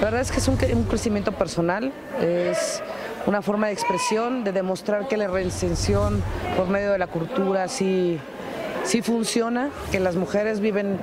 La verdad es que es un, crecimiento personal, es una forma de expresión, de demostrar que la reinserción por medio de la cultura sí, sí funciona, que las mujeres viven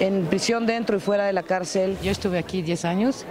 en prisión dentro y fuera de la cárcel. Yo estuve aquí 10 años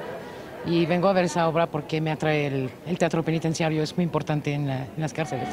y vengo a ver esa obra porque me atrae el, teatro penitenciario, es muy importante en las cárceles.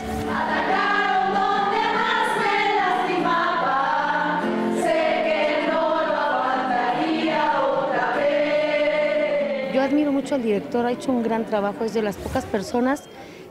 Yo admiro mucho al director, ha hecho un gran trabajo, es de las pocas personas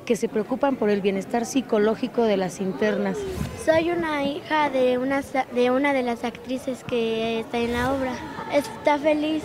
que se preocupan por el bienestar psicológico de las internas. Soy una hija de una, de una de las actrices que está en la obra. Está feliz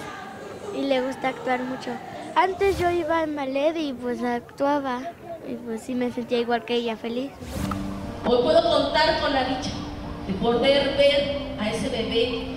y le gusta actuar mucho. Antes yo iba en ballet y pues actuaba y pues sí me sentía igual que ella, feliz. Hoy puedo contar con la dicha de poder ver a ese bebé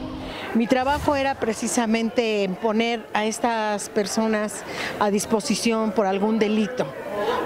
mi trabajo era precisamente poner a estas personas a disposición por algún delito,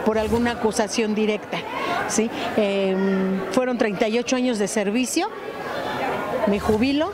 por alguna acusación directa. ¿sí? Em, fueron 38 años de servicio, me jubilo,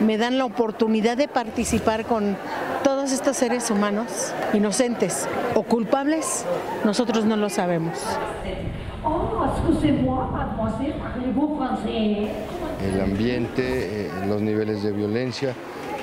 me dan la oportunidad de participar con todos estos seres humanos, inocentes o culpables, nosotros no lo sabemos. El ambiente, eh, los niveles de violencia,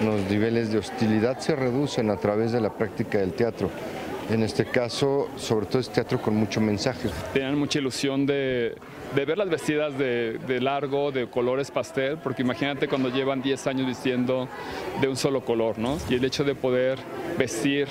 los niveles de hostilidad se reducen a través de la práctica del teatro. En este caso, sobre todo es teatro con mucho mensaje. Tenían mucha ilusión de, de ver las vestidas de, de, largo, de colores pastel, porque imagínate cuando llevan 10 años vistiendo de un solo color, ¿no? Y el hecho de poder vestir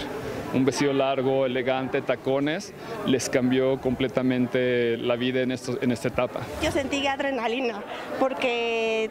un vestido largo, elegante, tacones, les cambió completamente la vida en, esta etapa. Yo sentí adrenalina porque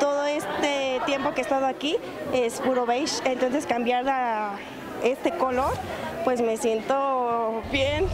todo este tiempo que he estado aquí es puro beige, entonces cambiar a este color, pues me siento bien.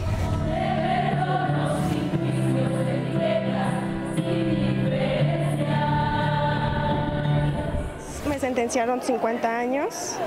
Sentenciaron 50 años.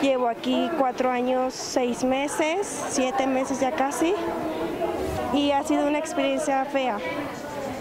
Llevo aquí cuatro años, seis meses, siete meses ya casi. Y ha sido una experiencia fea.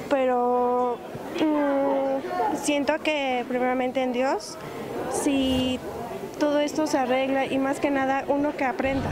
Pero mmm, siento que primeramente en Dios, si todo esto se arregla y más que nada uno que aprenda.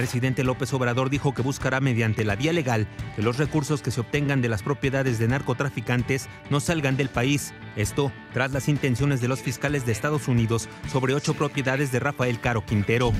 Presidente López Obrador dijo que buscará mediante la vía legal que los recursos que se obtengan de las propiedades de narcotraficantes no salgan del país. Esto tras las intenciones de los fiscales de Estados Unidos sobre ocho propiedades de Rafael Caro Quintero.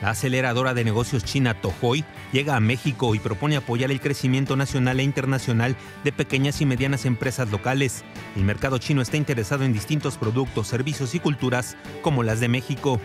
La aceleradora de negocios china Tohoi llega a México y propone apoyar el crecimiento nacional e internacional de pequeñas y medianas empresas locales. El mercado chino está interesado en distintos productos, servicios y culturas como las de México.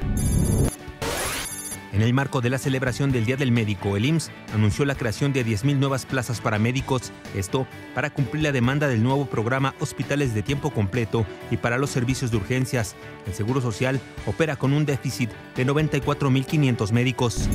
En el marco de la celebración del Día del Médico, el IMSS anunció la creación de 10.000 nuevas plazas para médicos, esto para cumplir la demanda del nuevo programa Hospitales de Tiempo Completo y para los servicios de urgencias. El Seguro Social opera con un déficit de 94.500 médicos.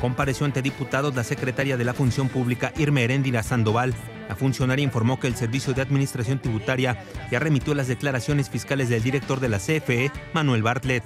Compareció ante diputados la secretaria de la Función Pública, Irma Heréndira Sandoval. La funcionaria informó que el Servicio de Administración Tributaria ya remitió las declaraciones fiscales del director de la CFE, Manuel Bartlett.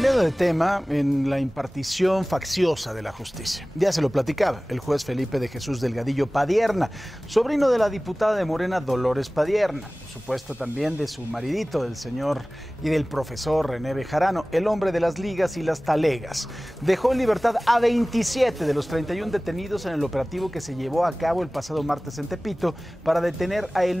Cambiando de tema, en la impartición facciosa de la justicia. Ya se lo platicaba el juez Felipe de Jesús Delgadillo Padierna, sobrino de la diputada de Morena Dolores Padierna, por supuesto también de su maridito, del señor y del profesor René Bejarano, el hombre de las ligas y las talegas. Dejó en libertad a 27 de los 31 detenidos en el operativo que se llevó a cabo el pasado martes en Tepito para detener a El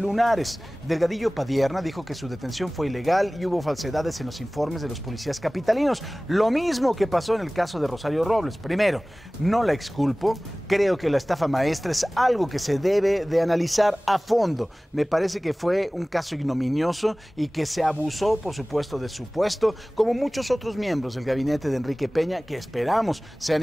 Lunares. Delgadillo Padierna dijo que su detención fue ilegal y hubo falsedades en los informes de los policías capitalinos. Lo mismo que pasó en el caso de Rosario Robles. Primero, no la exculpo. Creo que la estafa maestra es algo que se debe de analizar a fondo. Me parece que fue un caso ignominioso y que se abusó, por supuesto, de su puesto, como muchos otros miembros del gabinete de Enrique Peña que esperamos sean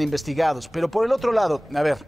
investigados. Pero por el otro lado, a ver,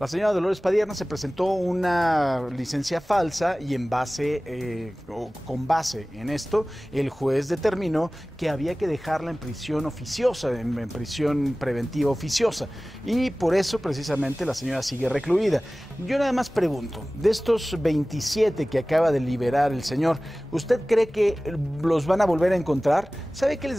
la señora Dolores Padierna se presentó una licencia falsa y en base, eh, o con base en esto, el juez determinó que había que dejarla en prisión oficiosa, en, en, prisión preventiva oficiosa. Y por eso precisamente la señora sigue recluida. Yo nada más pregunto, de estos 27 que acaba de liberar el señor, ¿usted cree que los van a volver a encontrar? ¿Sabe qué les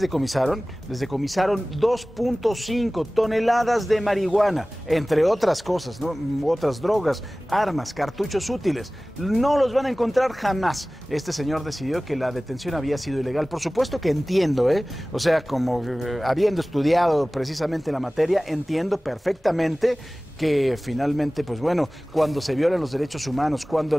decomisaron? Les decomisaron 2.5 toneladas de marihuana, entre otras cosas, ¿no? otras drogas, armas, cartuchos útiles. No los van a encontrar jamás. Este señor decidió que la detención había sido ilegal. Por supuesto que entiendo, ¿eh? O sea, como eh, habiendo estudiado precisamente la materia, entiendo perfectamente perfectamente que finalmente, pues bueno, cuando se violan los derechos humanos, cuando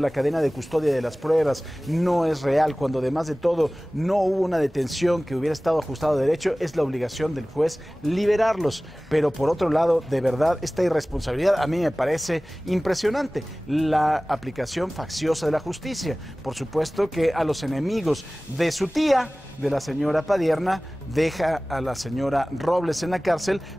la cadena de custodia de las pruebas no es real, cuando además de todo no hubo una detención que hubiera estado ajustado a derecho, es la obligación del juez liberarlos. Pero por otro lado, de verdad, esta irresponsabilidad a mí me parece impresionante. La aplicación facciosa de la justicia. Por supuesto que a los enemigos de su tía, de la señora Padierna, deja a la señora Robles en la cárcel,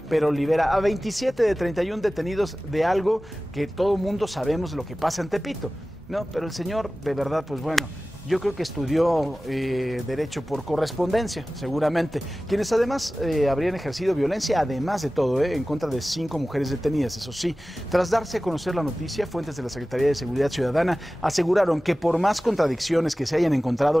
pero libera a 27 de 31 detenidos de algo que todo mundo sabemos lo que pasa en Tepito. No, pero el señor, de verdad, pues bueno, yo creo que estudió eh, Derecho por correspondencia, seguramente. Quienes además eh, habrían ejercido violencia, además de todo, eh, en contra de cinco mujeres detenidas, eso sí. Tras darse a conocer la noticia, fuentes de la Secretaría de Seguridad Ciudadana aseguraron que por más contradicciones que se hayan encontrado,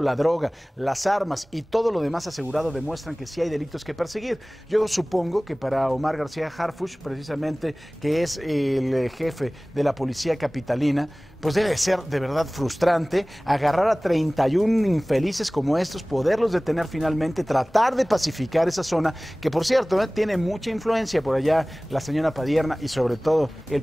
la droga, las armas y todo lo demás asegurado demuestran que sí hay delitos que perseguir. Yo supongo que para Omar García Harfush, precisamente, que es el jefe de la policía capitalina, pues debe ser de verdad frustrante agarrar a 31 infelices como estos, poderlos detener finalmente, tratar de pacificar esa zona, que por cierto ¿eh? tiene mucha influencia por allá la señora Padierna y sobre todo el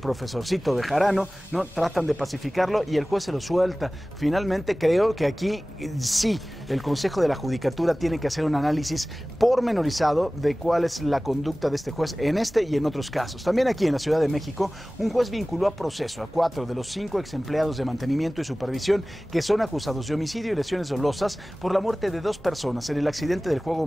profesorcito de Jarano, ¿no? Tratan de pacificarlo y el juez se lo suelta. Finalmente creo que aquí sí el Consejo de la Judicatura tiene que hacer un análisis pormenorizado de cuál es la conducta de este juez en este y en otros casos. También aquí en la Ciudad de México, un juez vinculó a proceso a cuatro de los cinco ex empleados de mantenimiento y supervisión que son acusados de homicidio y lesiones dolosas por la muerte de dos personas en el accidente del juego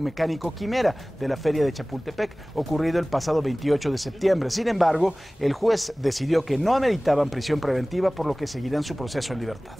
mecánico Quimera de la Feria de Chapultepec, ocurrido el pasado 28 de septiembre. Sin embargo, el juez decidió que no ameritaban prisión preventiva, por lo que seguirán su proceso en libertad.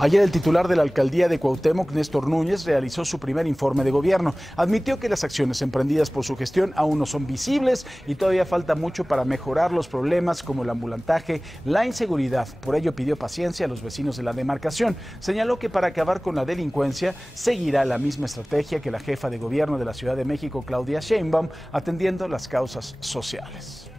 Ayer el titular de la alcaldía de Cuauhtémoc, Néstor Núñez, realizó su primer informe de gobierno. Admitió que las acciones emprendidas por su gestión aún no son visibles y todavía falta mucho para mejorar los problemas como el ambulantaje, la inseguridad. Por ello pidió paciencia a los vecinos de la demarcación. Señaló que para acabar con la delincuencia seguirá la misma estrategia que la jefa de gobierno de la Ciudad de México, Claudia Sheinbaum, atendiendo las causas sociales.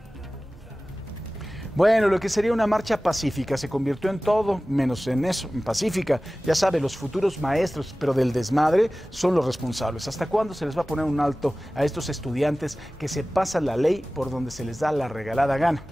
Bueno, lo que sería una marcha pacífica se convirtió en todo, menos en eso, en pacífica. Ya sabe, los futuros maestros, pero del desmadre, son los responsables. ¿Hasta cuándo se les va a poner un alto a estos estudiantes que se pasan la ley por donde se les da la regalada gana?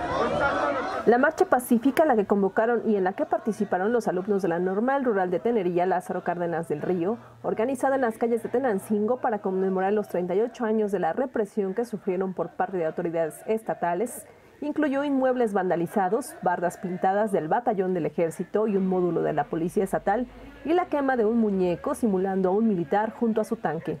La marcha pacífica, la que convocaron y en la que participaron los alumnos de la Normal Rural de Tenería Lázaro Cárdenas del Río, organizada en las calles de Tenancingo para conmemorar los 38 años de la represión que sufrieron por parte de autoridades estatales, incluyó inmuebles vandalizados, bardas pintadas del batallón del ejército y un módulo de la policía estatal y la quema de un muñeco simulando a un militar junto a su tanque.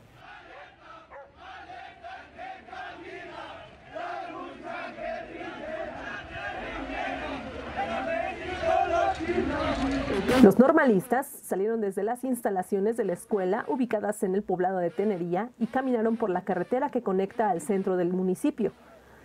Los normalistas salieron desde las instalaciones de la escuela ubicadas en el poblado de Tenería y caminaron por la carretera que conecta al centro del municipio.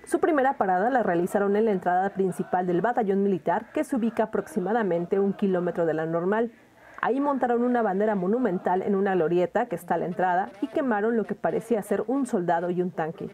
Su primera parada la realizaron en la entrada principal del batallón militar que se ubica aproximadamente un kilómetro de la normal. Ahí montaron una bandera monumental en una glorieta que está a la entrada y quemaron lo que parecía ser un soldado y un tanque.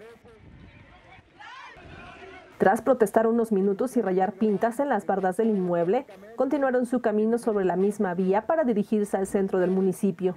Tras protestar unos minutos y rayar pintas en las bardas del inmueble, continuaron su camino sobre la misma vía para dirigirse al centro del municipio.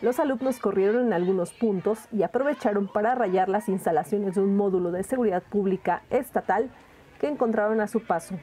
Los alumnos corrieron en algunos puntos y aprovecharon para rayar las instalaciones de un módulo de seguridad pública estatal que encontraron a su paso.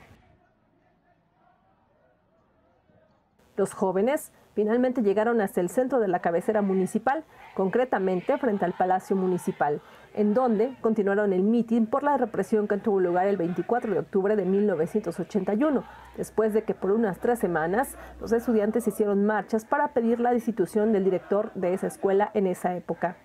Los jóvenes finalmente llegaron hasta el centro de la cabecera municipal, concretamente frente al Palacio Municipal, en donde continuaron el mitin por la represión que tuvo lugar el 24 de octubre de 1981, después de que por unas tres semanas los estudiantes hicieron marchas para pedir la destitución del director de esa escuela en esa época.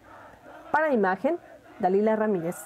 Para imagen, Dalila Ramírez.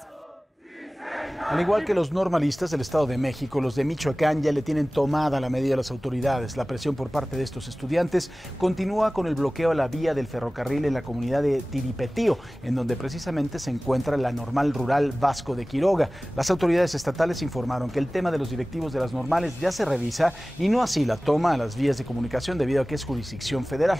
Al igual que los normalistas del Estado de México, los de Michoacán ya le tienen tomada la medida a las autoridades. La presión por parte de estos estudiantes continúa con el bloqueo a la vía del ferrocarril en la comunidad de Tiripetío, en donde precisamente se encuentra la normal rural Vasco de Quiroga. Las autoridades estatales informaron que el tema de los directivos de las normales ya se revisa y no así la toma a las vías de comunicación debido a que es jurisdicción federal.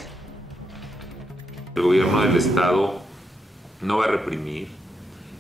El gobierno del Estado no va a reprimir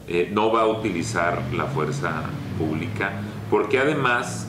eh, no va a utilizar la fuerza pública, porque además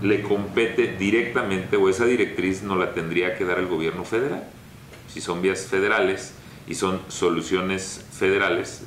le compete directamente, o esa directriz no la tendría que dar el gobierno federal. Si son vías federales y son soluciones federales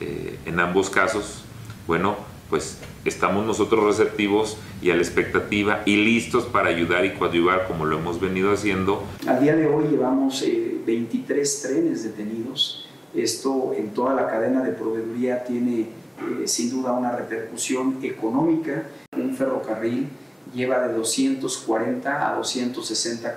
eh, en ambos casos, bueno, pues estamos nosotros receptivos y a la expectativa y listos para ayudar y coadyuvar como lo hemos venido haciendo. Al día de hoy llevamos 23 eh, trenes detenidos esto en toda la cadena de proveeduría tiene eh, sin duda una repercusión económica. Un ferrocarril lleva de 240 a 260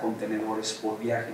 contenedores por viaje.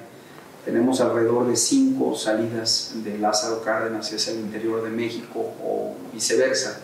Tenemos alrededor de cinco salidas de Lázaro Cárdenas hacia el interior de México o viceversa.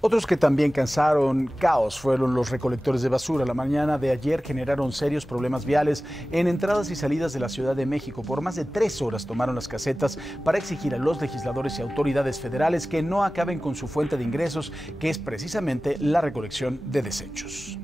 Otros que también cansaron caos fueron los recolectores de basura. La mañana de ayer generaron serios problemas viales en entradas y salidas de la Ciudad de México. Por más de tres horas tomaron las casetas para exigir a los legisladores y autoridades federales que no acaben con su fuente de ingresos, que es precisamente la recolección de desechos.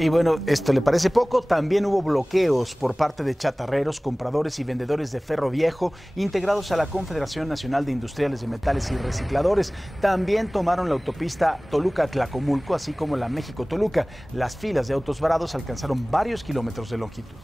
Y bueno, esto le parece poco, también hubo bloqueos por parte de chatarreros, compradores y vendedores de ferro viejo integrados a la Confederación Nacional de Industriales de Metales y Recicladores. También tomaron la autopista Toluca-Tlacomulco, así como la México-Toluca. Las filas de autos varados alcanzaron varios kilómetros de longitud.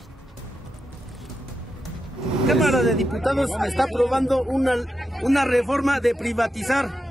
Cámara de Diputados está aprobando una, una reforma de privatizar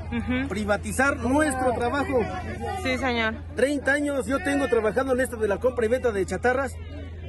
privatizar nuestro trabajo. Sí, señor. 30 años yo tengo trabajando en esto de la compra y venta de chatarras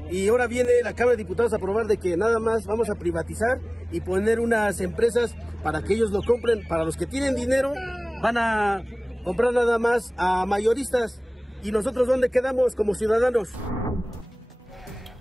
y ahora viene la Cámara de Diputados a aprobar de que nada más vamos a privatizar y poner unas empresas para que ellos lo compren. Para los que tienen dinero van a comprar nada más a mayoristas y nosotros dónde quedamos como ciudadanos.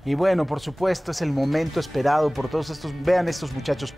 Y bueno, por supuesto, es el momento esperado por todos estos. Vean estos muchachos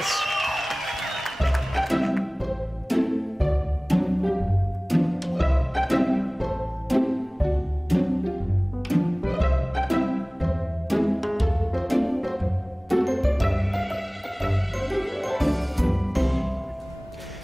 this.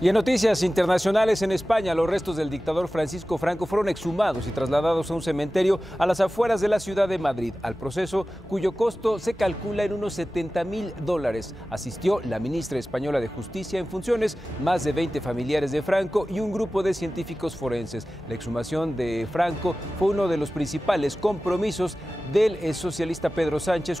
Y en noticias internacionales, en España, los restos del dictador Francisco Franco fueron exhumados y trasladados a un cementerio a las afueras de la ciudad de Madrid, al proceso cuyo costo se calcula en unos 70 mil dólares. Asistió la ministra española de Justicia en funciones, más de 20 familiares de Franco y un grupo de científicos forenses. La exhumación de Franco fue uno de los principales compromisos del socialista Pedro Sánchez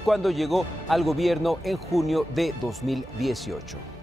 cuando llegó al gobierno en junio de 2018.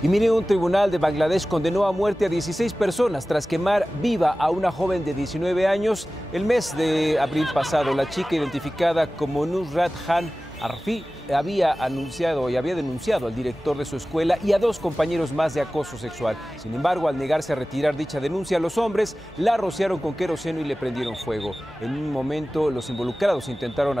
Y mire, un tribunal de Bangladesh condenó a muerte a 16 personas tras quemar viva a una joven de 19 años el mes de abril pasado. La chica identificada como Nusrat Khan Arfi había anunciado y había denunciado al director de su escuela y a dos compañeros más de acoso sexual. Sin embargo, al negarse a retirar dicha denuncia, los hombres la rociaron con queroseno y le prendieron fuego. En un momento, los involucrados intentaron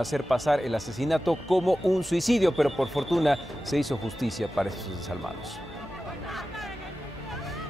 hacer pasar el asesinato como un suicidio, pero por fortuna se hizo justicia para estos desalmados.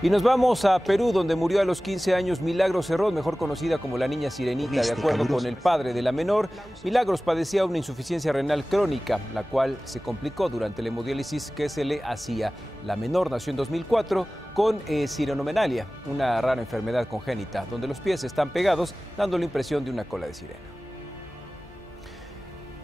Y nos vamos a Perú, donde murió a los 15 años Milagros Cerrón, mejor conocida como la niña Sirenita, de acuerdo con el padre de la menor. Milagros padecía una insuficiencia renal crónica, la cual se complicó durante la hemodiálisis que se le hacía. La menor nació en 2004 con eh, sirenomenalia, una rara enfermedad congénita, donde los pies están pegados, dando la impresión de una cola de sirena.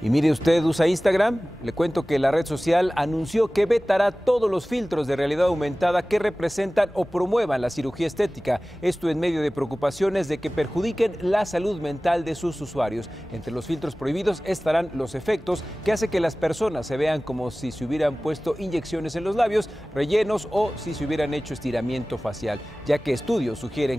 Y mire usted, usa Instagram. Le cuento que la red social anunció que vetará todos los filtros de realidad aumentada que representan o promuevan la cirugía estética. Esto en medio de preocupaciones de que perjudiquen la salud mental de sus usuarios. Entre los filtros prohibidos estarán los efectos que hace que las personas se vean como si se hubieran puesto inyecciones en los labios, rellenos o si se hubieran hecho estiramiento facial, ya que estudios sugieren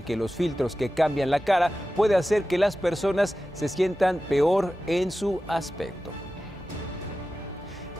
que los filtros que cambian la cara puede hacer que las personas se sientan peor en su aspecto.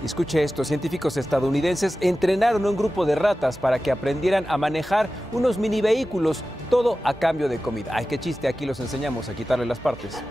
Escuche esto, científicos estadounidenses entrenaron a un grupo de ratas para que aprendieran a manejar unos mini vehículos, todo a cambio de comida. Ay, qué chiste, aquí los enseñamos a quitarle las partes.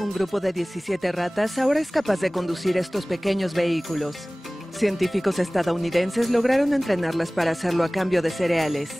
Un grupo de 17 ratas ahora es capaz de conducir estos pequeños vehículos. Científicos estadounidenses lograron entrenarlas para hacerlo a cambio de cereales.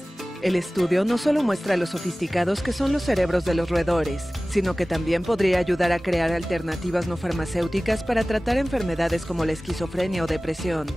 El estudio no solo muestra lo sofisticados que son los cerebros de los roedores, sino que también podría ayudar a crear alternativas no farmacéuticas para tratar enfermedades como la esquizofrenia o depresión.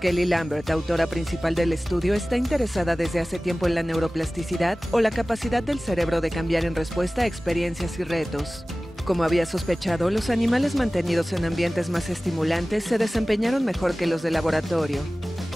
Kelly Lambert, autora principal del estudio, está interesada desde hace tiempo en la neuroplasticidad o la capacidad del cerebro de cambiar en respuesta a experiencias y retos. Como había sospechado, los animales mantenidos en ambientes más estimulantes se desempeñaron mejor que los de laboratorio.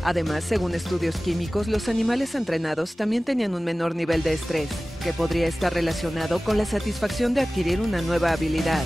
Además, según estudios químicos, los animales entrenados también tenían un menor nivel de estrés, que podría estar relacionado con la satisfacción de adquirir una nueva habilidad.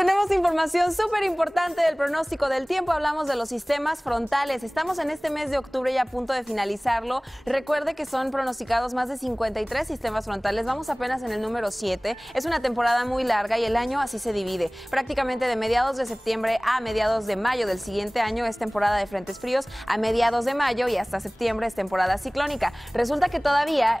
Información súper importante del pronóstico del tiempo. Hablamos de los sistemas frontales. Estamos en este mes de octubre y a punto de finalizarlo. Recuerde que son pronosticados más de 53 sistemas frontales. Vamos apenas en el número 7. Es una temporada muy larga y el año así se divide. Prácticamente de mediados de septiembre a mediados de mayo del siguiente año es temporada de frentes fríos. A mediados de mayo y hasta septiembre es temporada ciclónica. Resulta que todavía,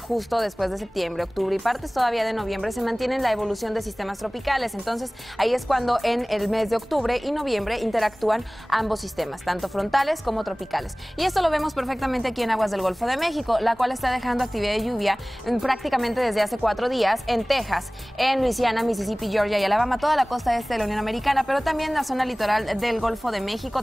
justo después de septiembre, octubre y partes todavía de noviembre, se mantiene la evolución de sistemas tropicales. Entonces, ahí es cuando en el mes de octubre y noviembre interactúan ambos sistemas, tanto frontales como tropicales. Y esto lo vemos perfectamente aquí en aguas del Golfo de México, la cual está dejando actividad de lluvia prácticamente desde hace cuatro días en Texas, en Luisiana, Mississippi, Georgia y Alabama, toda la costa este de la Unión Americana, pero también la zona litoral del Golfo de México,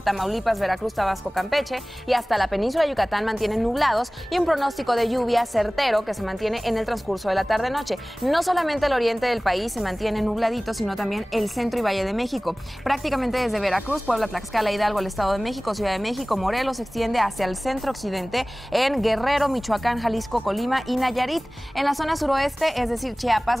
Tamaulipas, Veracruz, Tabasco, Campeche y hasta la península de Yucatán mantienen nublados y un pronóstico de lluvia certero que se mantiene en el transcurso de la tarde-noche. No solamente el oriente del país se mantiene nubladito, sino también el centro y valle de México. Prácticamente desde Veracruz, Puebla, Tlaxcala, Hidalgo, el Estado de México, Ciudad de México, Morelos, se extiende hacia el centro occidente en Guerrero, Michoacán, Jalisco, Colima y Nayarit. En la zona suroeste, es decir, Chiapas,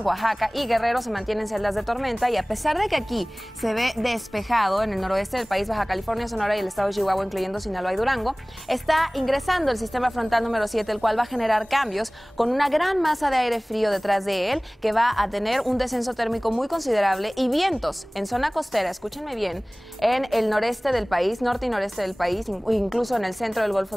Oaxaca y Guerrero, se mantienen celdas de tormenta y a pesar de que aquí se ve despejado en el noroeste del país, Baja California, Sonora y el estado de Chihuahua, incluyendo Sinaloa y Durango, está ingresando el sistema frontal número 7, el cual va a generar cambios con una gran masa de aire frío detrás de él que va a tener un descenso térmico muy considerable y vientos en costera, escúchenme bien, en el noreste del país, norte y noreste del país, incluso en el centro del Golfo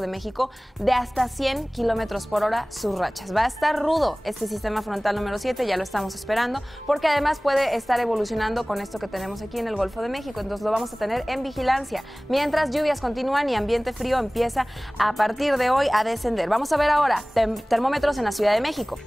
de México, de hasta 100 kilómetros por hora sus rachas. Va a estar rudo este sistema frontal número 7, ya lo estamos esperando, porque además puede estar evolucionando con esto que tenemos aquí en el Golfo de México, entonces lo vamos a tener en vigilancia. Mientras lluvias continúan y ambiente frío empieza a partir de hoy a descender. Vamos a ver ahora termómetros en la Ciudad de México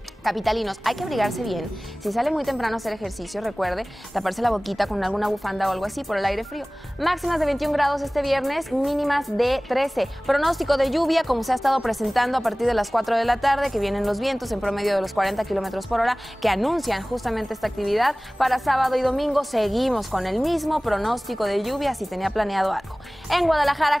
capitalinos, hay que abrigarse bien. Si sale muy temprano a hacer ejercicio, recuerde taparse la boquita con alguna bufanda o algo así por el aire frío. Máximas de 21 grados este viernes, mínimas de 13. Pronóstico de lluvia, como se ha estado presentando a partir de las 4 de la tarde, que vienen los vientos en promedio de los 40 kilómetros por hora, que anuncian justamente esta actividad. Para sábado y domingo seguimos con el mismo pronóstico de lluvia si tenía planeado algo. En Guadalajara,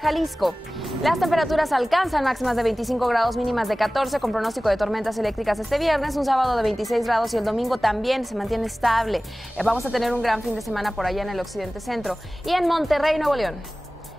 Jalisco, las temperaturas alcanzan máximas de 25 grados, mínimas de 14, con pronóstico de tormentas eléctricas este viernes un sábado de 26 grados y el domingo también se mantiene estable. Eh, vamos a tener un gran fin de semana por allá en el occidente centro. Y en Monterrey, Nuevo León.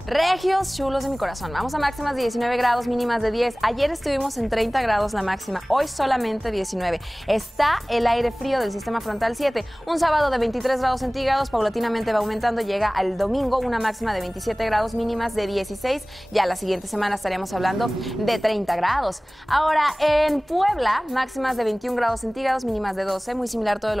Regios, chulos de mi corazón. Vamos a máximas de 19 grados, mínimas de 10. Ayer estuvimos en 30 grados la máxima, hoy solamente 19. Está el aire frío del sistema frontal 7. Un sábado de 23 grados centígrados, paulatinamente va aumentando, llega al domingo una máxima de 27 grados, mínimas de 16. Ya la siguiente semana estaríamos hablando de 30 grados. Ahora, en Puebla, máximas de 21 grados centígrados, mínimas de 12, muy similar todo el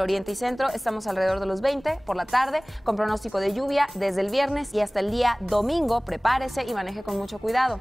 oriente y centro. Estamos alrededor de los 20 por la tarde, con pronóstico de lluvia desde el viernes y hasta el día domingo prepárese y maneje con mucho cuidado.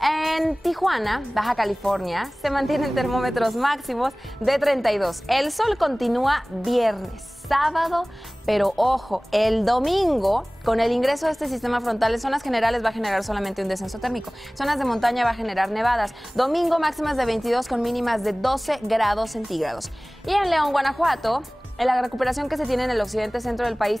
En Tijuana, Baja California, se mantienen termómetros máximos de 32. El sol continúa viernes, sábado, pero ojo, el domingo, con el ingreso de este sistema frontal en zonas generales va a generar solamente un descenso térmico. Zonas de montaña va a generar nevadas. Domingo máximas de 22 con mínimas de 12 grados centígrados. Y en León, Guanajuato, la recuperación que se tiene en el occidente centro del país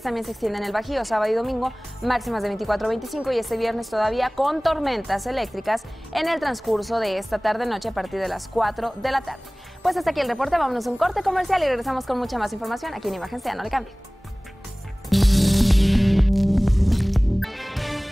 también se extiende en el Bajío, sábado y domingo, máximas de 24-25 y este viernes todavía con tormentas eléctricas en el transcurso de esta tarde-noche a partir de las 4 de la tarde. Pues hasta aquí el reporte, vámonos a un corte comercial y regresamos con mucha más información aquí en Imagen Sea, no le cambie.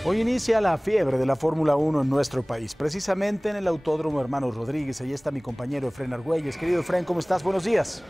Hoy inicia la fiebre de la Fórmula 1 en nuestro país, precisamente en el Autódromo Hermanos Rodríguez. Ahí está mi compañero Efren Argüelles. Querido Efren, ¿cómo estás? Buenos días.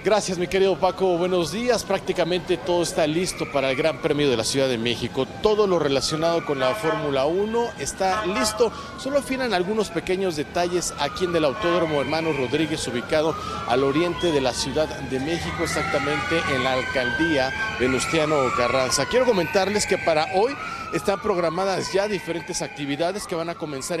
Gracias, mi querido Paco. Buenos días. Prácticamente todo está listo para el Gran Premio de la Ciudad de México. Todo lo relacionado con la Fórmula 1 está listo. Solo afinan algunos pequeños detalles aquí en el Autódromo Hermano Rodríguez, ubicado al oriente de la Ciudad de México, exactamente en la alcaldía Venustiano Carranza. Quiero comentarles que para hoy están programadas ya diferentes actividades que van a comenzar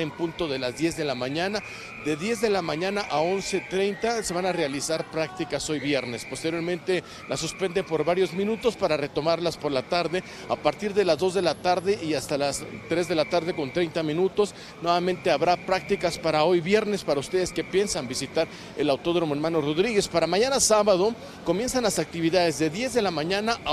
en punto de las 10 de la mañana. De 10 de la mañana a 11.30 se van a realizar prácticas hoy viernes. Posteriormente las suspende por varios minutos para retomarlas por la tarde. A partir de las 2 de la tarde y hasta las 3 de la tarde con 30 minutos, nuevamente habrá prácticas para hoy viernes para ustedes que piensan visitar el Autódromo Hermano Rodríguez. Para mañana sábado comienzan las actividades de 10 de la mañana a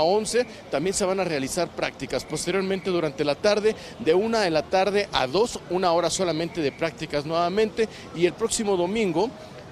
11. También se van a realizar prácticas. Posteriormente durante la tarde, de una de la tarde a dos, una hora solamente de prácticas nuevamente. Y el próximo domingo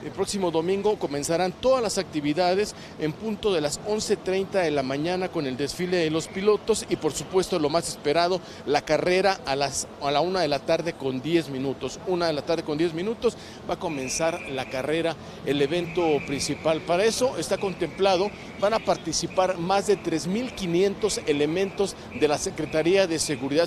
el próximo domingo comenzarán todas las actividades en punto de las 11.30 de la mañana con el desfile de los pilotos y por supuesto lo más esperado, la carrera a, las, a la una de la tarde con 10 minutos. Una de la tarde con 10 minutos va a comenzar la carrera, el evento principal. Para eso está contemplado, van a participar más de 3.500 elementos de la Secretaría de Seguridad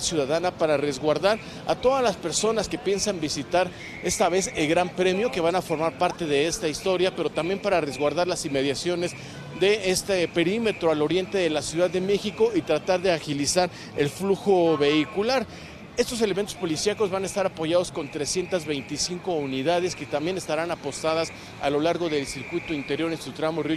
Ciudadana para resguardar a todas las personas que piensan visitar esta vez el Gran Premio que van a formar parte de esta historia, pero también para resguardar las inmediaciones de este perímetro al oriente de la Ciudad de México y tratar de agilizar el flujo vehicular. Estos elementos policíacos van a estar apoyados con 325 unidades que también estarán apostadas a lo largo del circuito interior en su tramo Río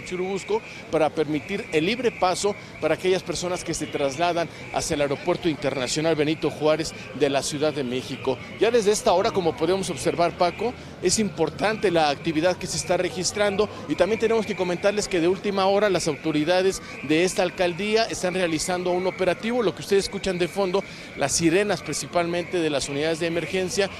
Churubusco para permitir el libre paso para aquellas personas que se trasladan hacia el Aeropuerto Internacional Benito Juárez de la Ciudad de México. Ya desde esta hora, como podemos observar, Paco, es importante la actividad que se está registrando y también tenemos que comentarles que de última hora las autoridades de esta alcaldía están realizando un operativo, lo que ustedes escuchan de fondo, las sirenas principalmente de las unidades de emergencia,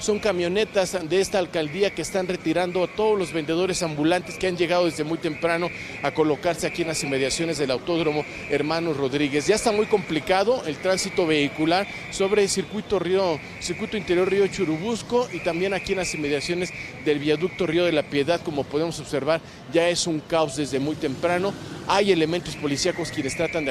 son camionetas de esta alcaldía que están retirando a todos los vendedores ambulantes que han llegado desde muy temprano a colocarse aquí en las inmediaciones del Autódromo Hermanos Rodríguez. Ya está muy complicado el tránsito vehicular sobre el circuito, Río, circuito interior Río Churubusco y también aquí en las inmediaciones del viaducto Río de la Piedad, como podemos observar, ya es un caos desde muy temprano. Hay elementos policíacos quienes tratan de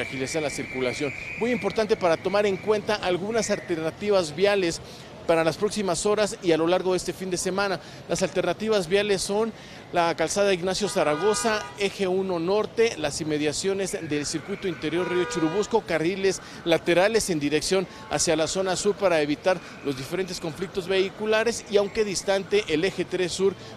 agilizar la circulación. Muy importante para tomar en cuenta algunas alternativas viales para las próximas horas y a lo largo de este fin de semana. Las alternativas viales son la calzada Ignacio Zaragoza, eje 1 norte, las inmediaciones del circuito interior Río Churubusco, carriles laterales en dirección hacia la zona sur para evitar los diferentes conflictos vehiculares y aunque distante el eje 3 sur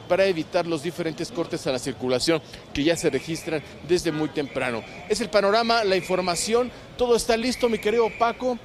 para evitar los diferentes cortes a la circulación que ya se registran desde muy temprano. Es el panorama, la información, todo está listo, mi querido Paco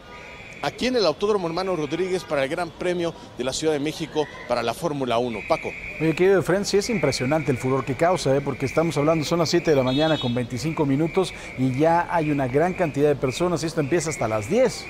aquí en el Autódromo Hermano Rodríguez para el Gran Premio de la Ciudad de México para la Fórmula 1. Paco. Oye, querido Fren, sí es impresionante el furor que causa, ¿eh? porque estamos hablando, son las 7 de la mañana con 25 minutos y ya hay una gran cantidad de personas y esto empieza hasta las 10.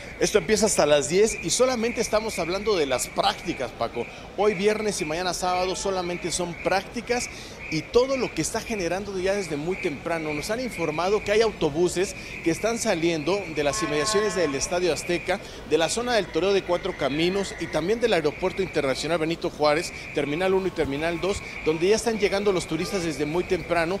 Esto empieza hasta las 10 y solamente estamos hablando de las prácticas, Paco. Hoy viernes y mañana sábado solamente son prácticas y todo lo que está generando ya desde muy temprano. Nos han informado que hay autobuses que están saliendo de las inmediaciones del Estadio Azteca, de la zona del Toreo de Cuatro Caminos y también del Aeropuerto Internacional Benito Juárez, Terminal 1 y Terminal 2, donde ya están llegando los turistas desde muy temprano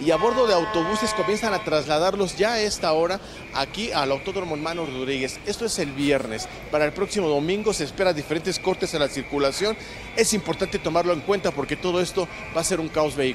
y a bordo de autobuses comienzan a trasladarlos ya a esta hora aquí al Autódromo Hermano Rodríguez. Esto es el viernes. Para el próximo domingo se espera diferentes cortes a la circulación. Es importante tomarlo en cuenta porque todo esto va a ser un caos vehicular.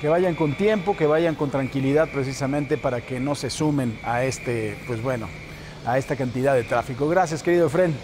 Que vayan con tiempo, que vayan con tranquilidad precisamente para que no se sumen a este, pues bueno, a esta cantidad de tráfico. Gracias, querido Fren.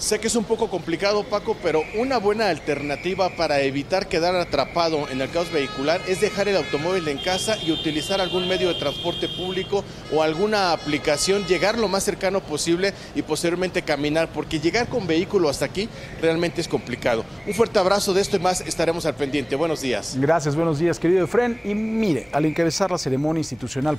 Sé que es un poco complicado, Paco, pero una buena alternativa para evitar quedar atrapado en el caos vehicular es dejar el automóvil en casa y utilizar algún medio de transporte público o alguna aplicación, llegar lo más cercano posible y posteriormente caminar, porque llegar con vehículo hasta aquí realmente es complicado. Un fuerte abrazo de esto y más, estaremos al pendiente. Buenos días. Gracias, buenos días, querido Fren. Y mire, al encabezar la ceremonia institucional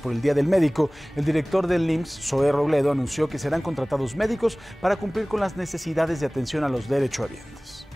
por el Día del Médico, el director del IMSS, Zoé Robledo, anunció que serán contratados médicos para cumplir con las necesidades de atención a los derechohabientes.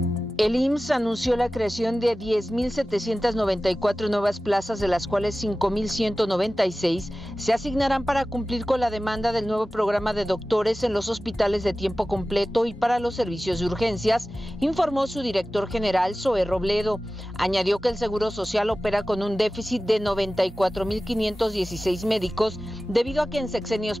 El IMSS anunció la creación de 10.794 nuevas plazas, de las cuales 5.196 se asignarán para cumplir con la demanda del nuevo programa de doctores en los hospitales de tiempo completo y para los servicios de urgencias, informó su director general, Zoé Robledo. Añadió que el Seguro Social opera con un déficit de 94.516 médicos, debido a que en sexenios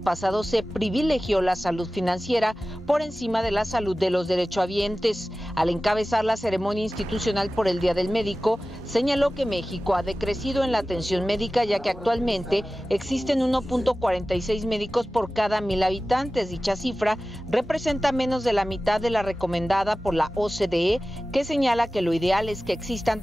pasados se privilegió la salud financiera por encima de la salud de los derechohabientes. Al encabezar la ceremonia institucional por el Día del Médico, señaló que México ha decrecido en la atención médica ya que actualmente existen 1.46 médicos por cada mil habitantes. Dicha cifra representa menos de la mitad de la recomendada por la OCDE, que señala que lo ideal es que existan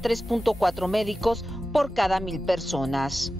3.4 médicos por cada mil personas.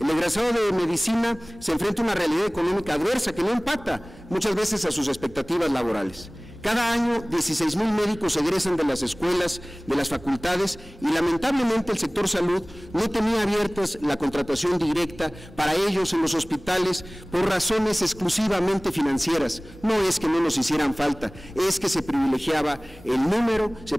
El egresado de medicina se enfrenta a una realidad económica adversa que no empata muchas veces a sus expectativas laborales. Cada año 16 mil médicos egresan de las escuelas, de las facultades y lamentablemente el sector salud no tenía abiertas la contratación directa para ellos en los hospitales por razones exclusivamente financieras. No es que no nos hicieran falta, es que se privilegiaba el número, se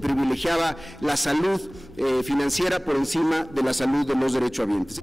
privilegiaba la salud eh, financiera por encima de la salud de los derechohabientes.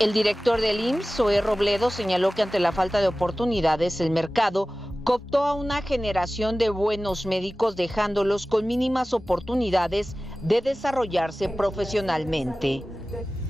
El director del IMSS, Zoé Robledo, señaló que ante la falta de oportunidades, el mercado cooptó a una generación de buenos médicos dejándolos con mínimas oportunidades de desarrollarse profesionalmente.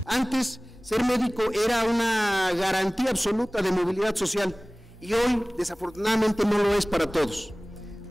Antes, ser médico era una garantía absoluta de movilidad social y hoy, desafortunadamente, no lo es para todos.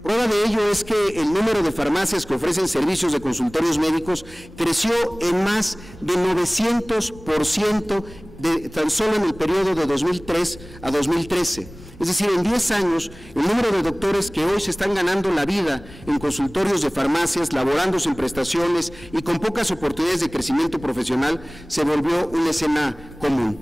Prueba de ello es que el número de farmacias que ofrecen servicios de consultorios médicos creció en más de 900% de, tan solo en el periodo de 2003 a 2013. Es decir, en 10 años, el número de doctores que hoy se están ganando la vida en consultorios de farmacias, laborando sin prestaciones y con pocas oportunidades de crecimiento profesional, se volvió una escena común.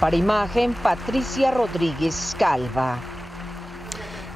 Para imagen, Patricia Rodríguez Calva.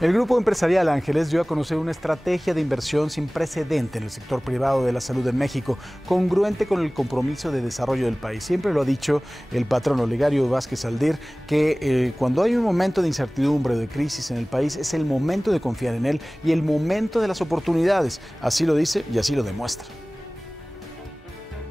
El Grupo Empresarial Ángeles dio a conocer una estrategia de inversión sin precedente en el sector privado de la salud en México, congruente con el compromiso de desarrollo del país. Siempre lo ha dicho el patrón Olegario Vázquez Aldir, que eh, cuando hay un momento de incertidumbre de crisis en el país es el momento de confiar en él y el momento de las oportunidades. Así lo dice y así lo demuestra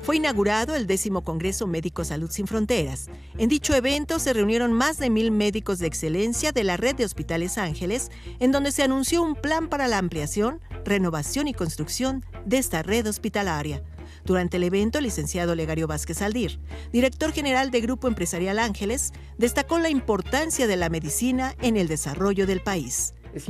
fue inaugurado el décimo Congreso Médico Salud Sin Fronteras. En dicho evento se reunieron más de mil médicos de excelencia de la red de hospitales Ángeles, en donde se anunció un plan para la ampliación, renovación y construcción de esta red hospitalaria. Durante el evento, el licenciado Legario Vázquez Aldir, director general de Grupo Empresarial Ángeles, destacó la importancia de la medicina en el desarrollo del país. Es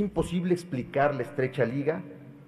imposible explicar la estrecha liga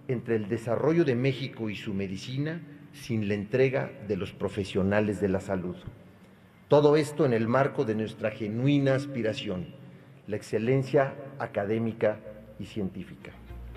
entre el desarrollo de México y su medicina sin la entrega de los profesionales de la salud. Todo esto en el marco de nuestra genuina aspiración, la excelencia académica y científica.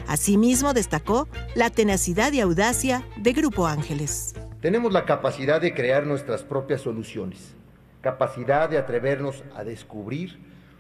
Asimismo, destacó la tenacidad y audacia de Grupo Ángeles. Tenemos la capacidad de crear nuestras propias soluciones, capacidad de atrevernos a descubrir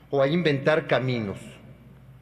o a inventar caminos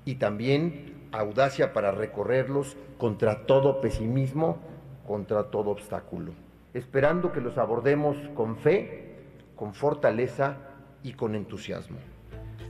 y también audacia para recorrerlos contra todo pesimismo contra todo obstáculo, esperando que los abordemos con fe, con fortaleza y con entusiasmo.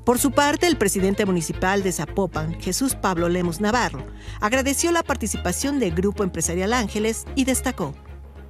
Por su parte, el presidente municipal de Zapopan, Jesús Pablo Lemos Navarro, agradeció la participación del Grupo Empresarial Ángeles y destacó.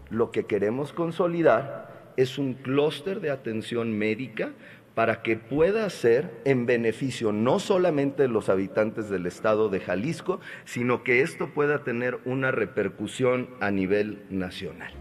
Lo que queremos consolidar es un clúster de atención médica para que pueda ser en beneficio no solamente de los habitantes del estado de Jalisco, sino que esto pueda tener una repercusión a nivel nacional.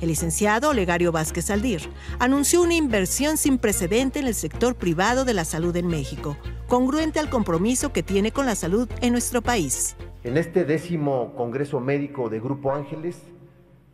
El licenciado Olegario Vázquez Aldir anunció una inversión sin precedente en el sector privado de la salud en México, congruente al compromiso que tiene con la salud en nuestro país. En este décimo Congreso Médico de Grupo Ángeles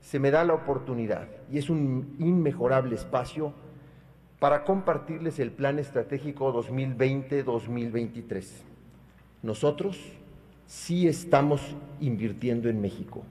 se me da la oportunidad y es un inmejorable espacio para compartirles el Plan Estratégico 2020-2023. Nosotros sí estamos invirtiendo en México.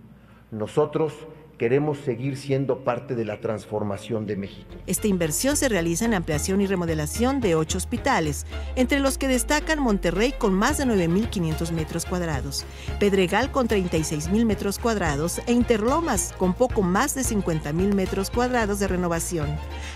Nosotros queremos seguir siendo parte de la transformación de México. Esta inversión se realiza en ampliación y remodelación de ocho hospitales, entre los que destacan Monterrey con más de 9.500 metros cuadrados, Pedregal con 36.000 metros cuadrados e Interlomas con poco más de 50.000 metros cuadrados de renovación,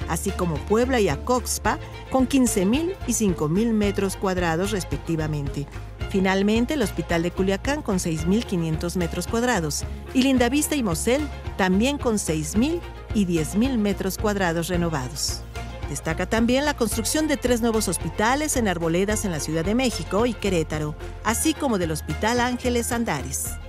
así como Puebla y Acoxpa con 15.000 y 5.000 metros cuadrados respectivamente. Finalmente, el Hospital de Culiacán con 6.500 metros cuadrados y Lindavista y Mosel también con 6.000 y 10.000 metros cuadrados renovados. Destaca también la construcción de tres nuevos hospitales en arboledas en la Ciudad de México y Querétaro, así como del Hospital Ángeles Andares.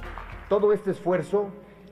Todo este esfuerzo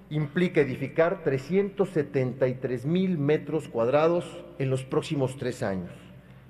implica edificar 373 mil metros cuadrados en los próximos tres años.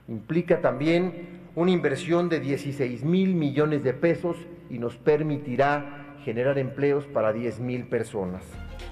Implica también una inversión de 16 mil millones de pesos y nos permitirá generar empleos para 10 mil personas.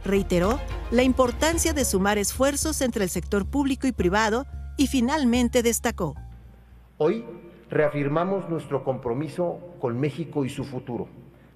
Reiteró la importancia de sumar esfuerzos entre el sector público y privado y finalmente destacó. Hoy reafirmamos nuestro compromiso con México y su futuro,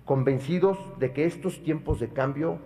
convencidos de que estos tiempos de cambio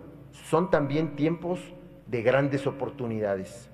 son también tiempos de grandes oportunidades.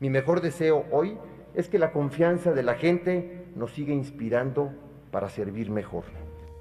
Mi mejor deseo hoy es que la confianza de la gente nos siga inspirando para servir mejor.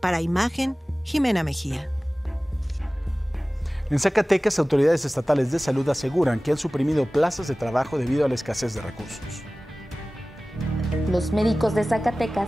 Para Imagen, Jimena Mejía. En Zacatecas, autoridades estatales de salud aseguran que han suprimido plazas de trabajo debido a la escasez de recursos. Los médicos de Zacatecas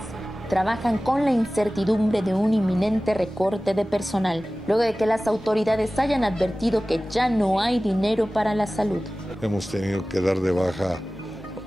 trabajan con la incertidumbre de un inminente recorte de personal, luego de que las autoridades hayan advertido que ya no hay dinero para la salud. Hemos tenido que dar de baja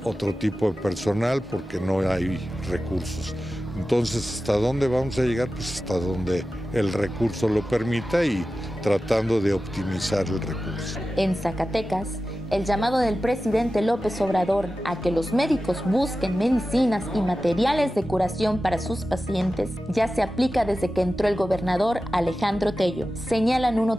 otro tipo de personal porque no hay recursos. Entonces, ¿hasta dónde vamos a llegar? Pues hasta donde el recurso lo permita y tratando de optimizar el recurso. En Zacatecas, el llamado del presidente López Obrador a que los médicos busquen medicinas y materiales de curación para sus pacientes ya se aplica desde que entró el gobernador Alejandro Tello. Señalan uno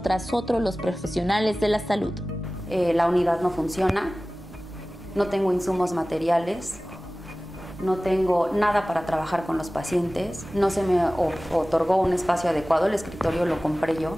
tras otro los profesionales de la salud. Eh, la unidad no funciona, no tengo insumos materiales, no tengo nada para trabajar con los pacientes, no se me otorgó un espacio adecuado, el escritorio lo compré yo.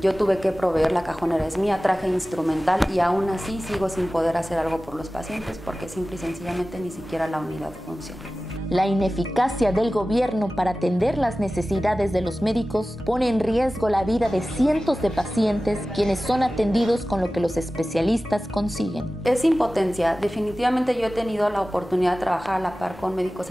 Yo tuve que proveer la cajonera es mía, traje instrumental y aún así sigo sin poder hacer algo por los pacientes porque simple y sencillamente ni siquiera la unidad funciona. La ineficacia del gobierno para atender las necesidades de los médicos pone en riesgo la vida de cientos de pacientes quienes son atendidos con lo que los especialistas consiguen. Es impotencia. Definitivamente yo he tenido la oportunidad de trabajar a la par con médicos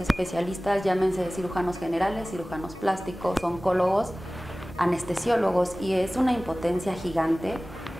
especialistas, llámense cirujanos generales, cirujanos plásticos, oncólogos, anestesiólogos y es una impotencia gigante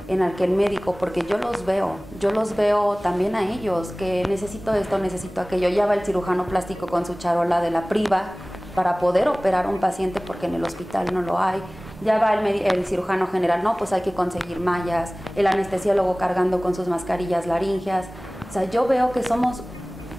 en el que el médico, porque yo los veo, yo los veo también a ellos, que necesito esto, necesito aquello, ya va el cirujano plástico con su charola de la priva para poder operar a un paciente porque en el hospital no lo hay, ya va el, cirujano general, no, pues hay que conseguir mallas, el anestesiólogo cargando con sus mascarillas laringeas, o sea, yo veo que somos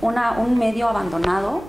una, un medio abandonado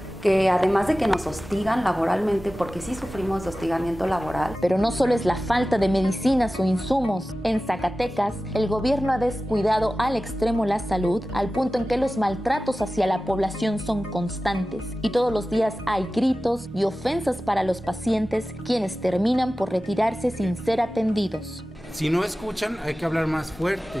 que además de que nos hostigan laboralmente, porque sí sufrimos de hostigamiento laboral. Pero no solo es la falta de medicinas o insumos. En Zacatecas, el gobierno ha descuidado al extremo la salud, al punto en que los maltratos hacia la población son constantes y todos los días hay gritos y ofensas para los pacientes, quienes terminan por retirarse sin ser atendidos. Si no escuchan, hay que hablar más fuerte.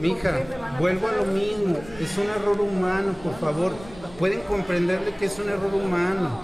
Mija, vuelvo a lo mismo, es un error humano, por favor pueden comprenderle que es un error humano.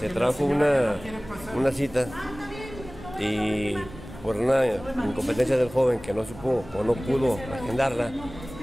Se trajo una, una cita y por una incompetencia del joven que no supo o no pudo agendarla,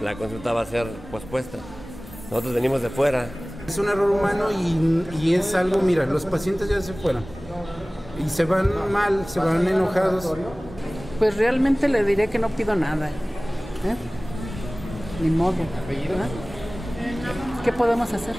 la consulta va a ser pospuesta. Nosotros venimos de fuera. Es un error humano y, es algo, mira, los pacientes ya se fueron y se van mal, se van enojados. Pues realmente le diré que no pido nada. ¿eh? Ni modo. ¿Qué podemos hacer?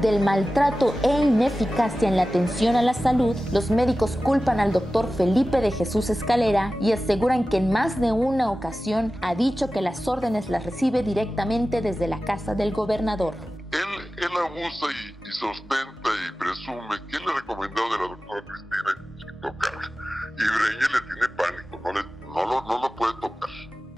Del maltrato e ineficacia en la atención a la salud, los médicos culpan al doctor Felipe de Jesús Escalera y aseguran que en más de una ocasión ha dicho que las órdenes las recibe directamente desde la casa del gobernador. Él, él abusa y, sostenta y presume que le recomendó de la doctora Cristina y tocar. Y Breña le tiene pánico, no, le, no, lo, no lo puede tocar.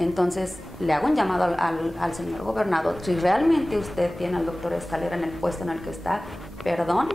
Entonces, le hago un llamado al, señor gobernador, si realmente usted tiene al doctor Escalera en el puesto en el que está, perdón,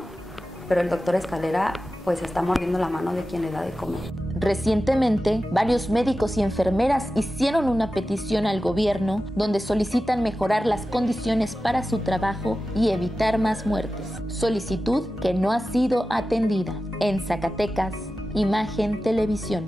pero el doctor Escalera pues está mordiendo la mano de quien le da de comer. Recientemente, varios médicos y enfermeras hicieron una petición al gobierno donde solicitan mejorar las condiciones para su trabajo y evitar más muertes. Solicitud que no ha sido atendida. En Zacatecas, Imagen Televisión.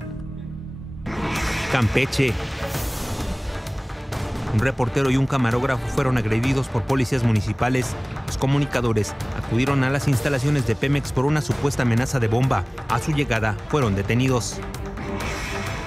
Campeche, un reportero y un camarógrafo fueron agredidos por policías municipales. Los comunicadores acudieron a las instalaciones de Pemex por una supuesta amenaza de bomba. A su llegada fueron detenidos.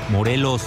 Morelos.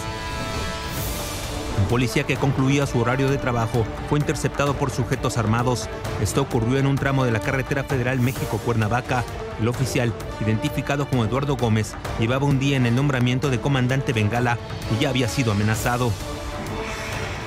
Un policía que concluía su horario de trabajo fue interceptado por sujetos armados. Esto ocurrió en un tramo de la carretera federal México-Cuernavaca. El oficial, identificado como Eduardo Gómez, llevaba un día en el nombramiento de comandante Bengala y ya había sido amenazado.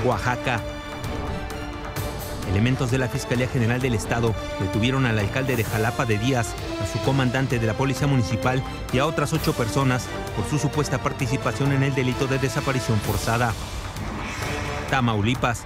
Oaxaca. Elementos de la Fiscalía General del Estado detuvieron al alcalde de Jalapa de Díaz, a su comandante de la Policía Municipal y a otras ocho personas por su supuesta participación en el delito de desaparición forzada. Tamaulipas.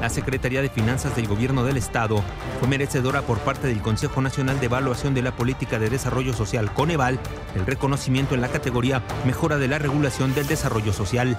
La Secretaría de Finanzas del Gobierno del Estado fue merecedora por parte del Consejo Nacional de Evaluación de la Política de Desarrollo Social, Coneval, el reconocimiento en la categoría Mejora de la Regulación del Desarrollo Social.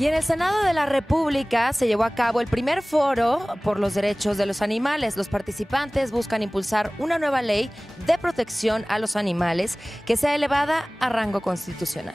Y en el Senado de la República se llevó a cabo el primer foro por los derechos de los animales. Los participantes buscan impulsar una nueva ley de protección a los animales que sea elevada a rango constitucional.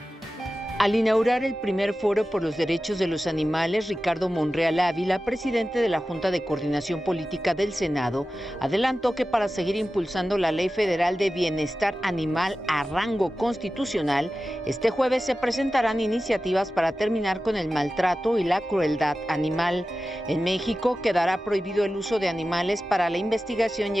Al inaugurar el primer foro por los derechos de los animales, Ricardo Monreal Ávila, presidente de la Junta de Coordinación Política del Senado, adelantó que para seguir impulsando la Ley Federal de Bienestar Animal a rango constitucional, este jueves se presentarán iniciativas para terminar con el maltrato y la crueldad animal. En México quedará prohibido el uso de animales para la investigación y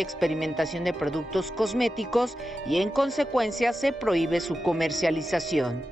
experimentación de productos cosméticos y en consecuencia se prohíbe su comercialización.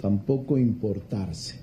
Tampoco importarse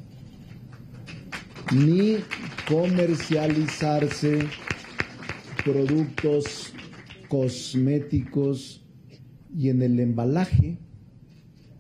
ni comercializarse productos cosméticos y en el embalaje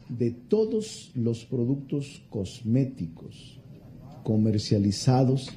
de todos los productos cosméticos comercializados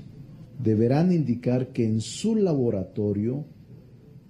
deberán indicar que en su laboratorio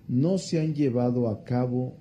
no se han llevado a cabo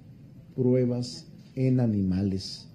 pruebas en animales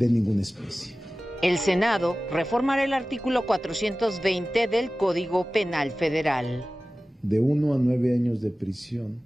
de ninguna especie. El Senado reformará el artículo 420 del Código Penal Federal. De uno a nueve años de prisión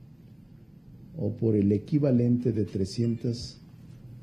o por el equivalente de 300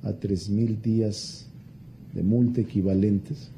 a 3 mil días de multa equivalentes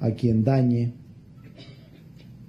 a quien dañe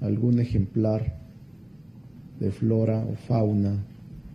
algún ejemplar de flora o fauna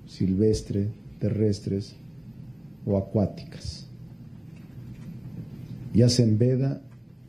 silvestre, terrestres o acuáticas ya sea en veda,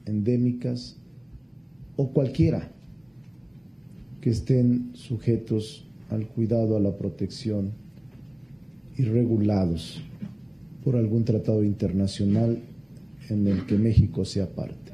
endémicas o cualquiera que estén sujetos al cuidado, a la protección y regulados por algún tratado internacional en el que México sea parte.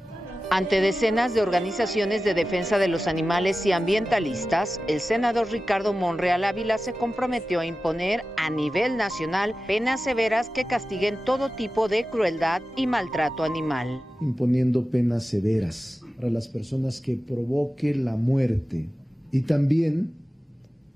Ante decenas de organizaciones de defensa de los animales y ambientalistas, el senador Ricardo Monreal Ávila se comprometió a imponer a nivel nacional penas severas que castiguen todo tipo de crueldad y maltrato animal. Imponiendo penas severas para las personas que provoque la muerte y también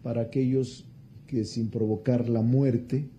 para aquellos que sin provocar la muerte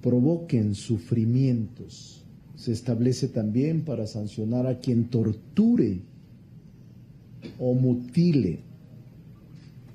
provoquen sufrimientos se establece también para sancionar a quien torture o mutile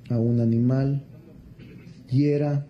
a un animal, hiera,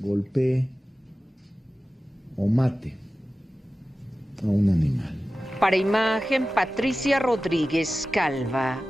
golpee o mate a un animal. Para imagen, Patricia Rodríguez Calva.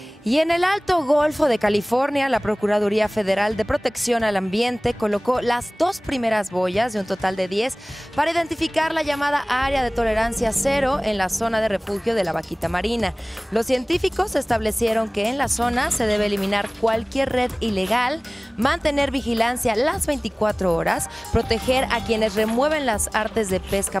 Y en el Alto Golfo de California, la Procuraduría Federal de Protección al Ambiente colocó las dos primeras boyas de un total de 10 para identificar la llamada área de tolerancia cero en la zona de refugio de la vaquita marina. Los científicos establecieron que en la zona se debe eliminar cualquier red ilegal, mantener vigilancia las 24 horas, proteger a quienes remueven las artes de pesca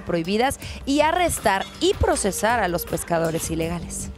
prohibidas y arrestar y procesar a los pescadores ilegales.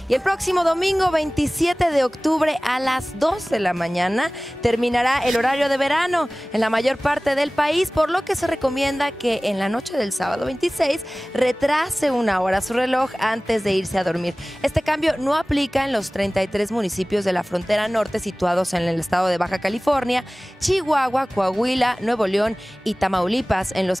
Y el próximo domingo 27 de octubre a las 2 de la mañana terminará el horario de verano en la mayor parte del país, por lo que se recomienda que en la noche del sábado 26 retrase una hora su reloj antes de irse a dormir. Este cambio no aplica en los 33 municipios de la frontera norte situados en el estado de Baja California, Chihuahua, Coahuila, Nuevo León y Tamaulipas, en los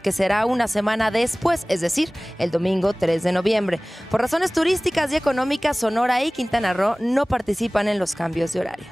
que será una semana después, es decir, el domingo 3 de noviembre. Por razones turísticas y económicas, son Sonora y Quintana Roo no participan en los cambios de horario.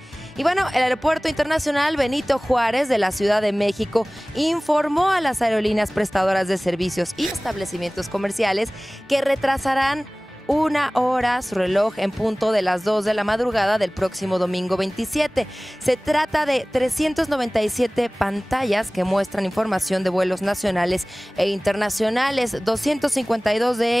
Y bueno, el Aeropuerto Internacional Benito Juárez de la Ciudad de México informó a las aerolíneas prestadoras de servicios y establecimientos comerciales que retrasarán una hora su reloj en punto de las 2 de la madrugada del próximo domingo 27. Se trata de 397 pantallas que muestran información de vuelos nacionales e internacionales, 252 de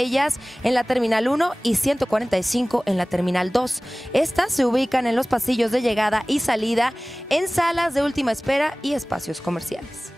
ellas en la Terminal 1 y 145 en la Terminal 2. Estas se ubican en los pasillos de llegada y salida, en salas de última espera y espacios comerciales.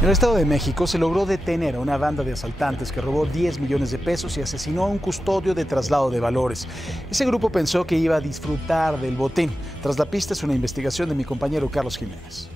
En el Estado de México se logró detener a una banda de asaltantes que robó 10 millones de pesos y asesinó a un custodio de traslado de valores. Ese grupo pensó que iba a disfrutar del botín. Tras la pista es una investigación de mi compañero Carlos Jiménez.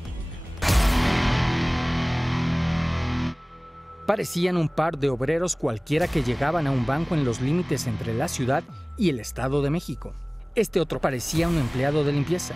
Parecían un par de obreros cualquiera que llegaban a un banco en los límites entre la ciudad y el Estado de México. Este otro parecía un empleado de limpieza.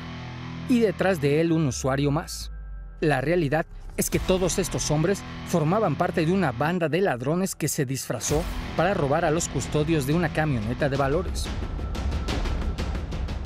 Y detrás de él un usuario más. La realidad es que todos estos hombres formaban parte de una banda de ladrones que se disfrazó para robar a los custodios de una camioneta de valores.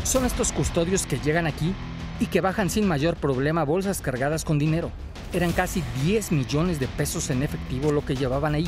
Son estos custodios que llegan aquí y que bajan sin mayor problema bolsas cargadas con dinero. Eran casi 10 millones de pesos en efectivo lo que llevaban ahí.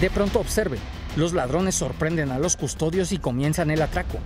De pronto observe, los ladrones sorprenden a los custodios y comienzan el atraco.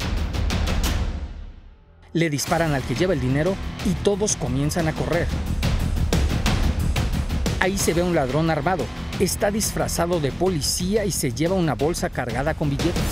Le disparan al que lleva el dinero y todos comienzan a correr. Ahí se ve un ladrón armado. Está disfrazado de policía y se lleva una bolsa cargada con billetes.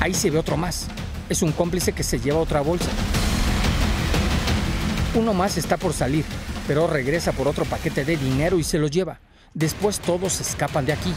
Ahí se ve otro más. Es un cómplice que se lleva otra bolsa. Uno más está por salir, pero regresa por otro paquete de dinero y se lo lleva. Después todos escapan de aquí.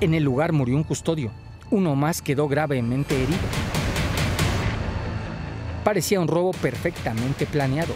En el lugar murió un custodio. Uno más quedó gravemente herido. Parecía un robo perfectamente planeado,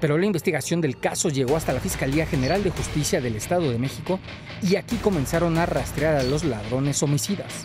pero la investigación del caso llegó hasta la Fiscalía General de Justicia del Estado de México y aquí comenzaron a rastrear a los ladrones homicidas.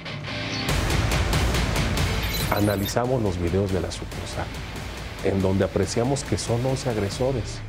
Analizamos los videos de la sucursal en donde apreciamos que son 11 agresores.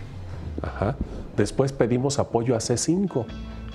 Después pedimos apoyo a C5,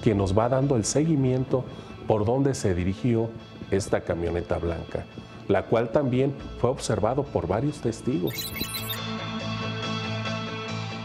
quien nos va dando el seguimiento por donde se dirigió esta camioneta blanca, la cual también fue observado por varios testigos.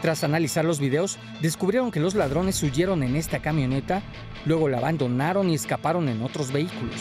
Tras analizar los videos, descubrieron que los ladrones huyeron en esta camioneta, luego la abandonaron y escaparon en otros vehículos.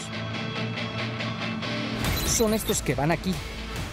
Son estos que van aquí,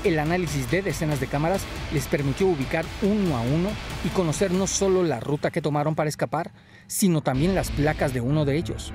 el análisis de decenas de cámaras les permitió ubicar uno a uno y conocer no solo la ruta que tomaron para escapar, sino también las placas de uno de ellos.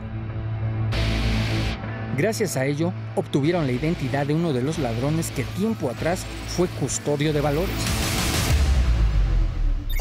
Gracias a ello, obtuvieron la identidad de uno de los ladrones que tiempo atrás fue custodio de valores.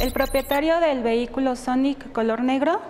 El propietario del vehículo Sonic color negro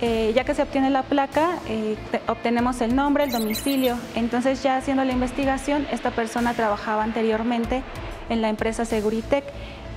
eh, ya que se obtiene la placa, eh, obtenemos el nombre, el domicilio. Entonces ya haciendo la investigación, esta persona trabajaba anteriormente en la empresa Seguritech.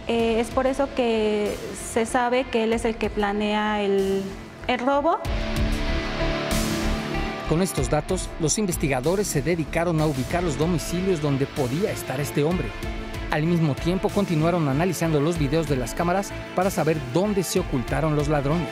Eh, es por eso que se sabe que él es el que planea el, el robo. Con estos datos, los investigadores se dedicaron a ubicar los domicilios donde podía estar este hombre. Al mismo tiempo continuaron analizando los videos de las cámaras para saber dónde se ocultaron los ladrones.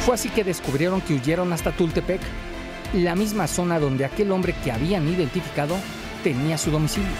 Fue así que descubrieron que huyeron hasta Tultepec, la misma zona donde aquel hombre que habían identificado tenía su domicilio.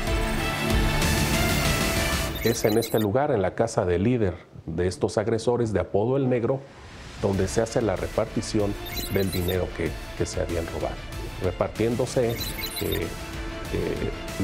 Es en este lugar, en la casa del líder de estos agresores de apodo El Negro, donde se hace la repartición del dinero que, se habían robado, repartiéndose eh, eh,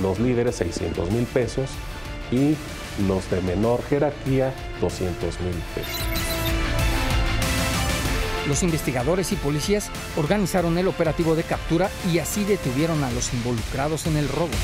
los líderes 600 mil pesos y los de menor jerarquía 200 mil pesos. Los investigadores y policías organizaron el operativo de captura y así detuvieron a los involucrados en el robo.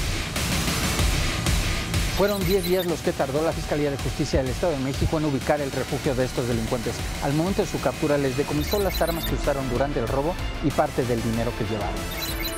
Fueron 10 días los que tardó la Fiscalía de Justicia del Estado de México en ubicar el refugio de estos delincuentes. Al momento de su captura les decomisó las armas que usaron durante el robo y parte del dinero que llevaron.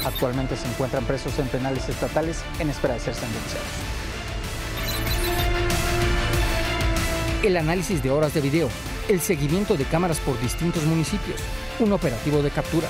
Actualmente se encuentran presos en penales estatales en espera de ser sentenciados. El análisis de horas de video el seguimiento de cámaras por distintos municipios, un operativo de captura.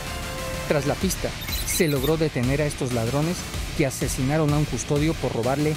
Tras la pista, se logró detener a estos ladrones que asesinaron a un custodio por robarle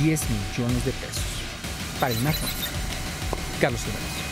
10 millones de pesos. Para imagen, Carlos Jiménez.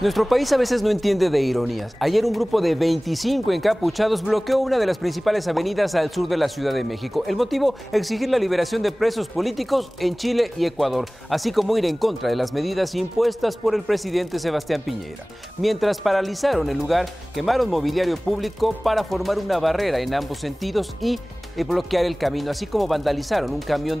Nuestro país a veces no entiende de ironías. Ayer un grupo de 25 encapuchados bloqueó una de las principales avenidas al sur de la Ciudad de México. El motivo, exigir la liberación de presos políticos en Chile y Ecuador, así como ir en contra de las medidas impuestas por el presidente Sebastián Piñera. Mientras paralizaron el lugar, quemaron mobiliario público para formar una barrera en ambos sentidos y bloquear el camino, así como vandalizaron un camión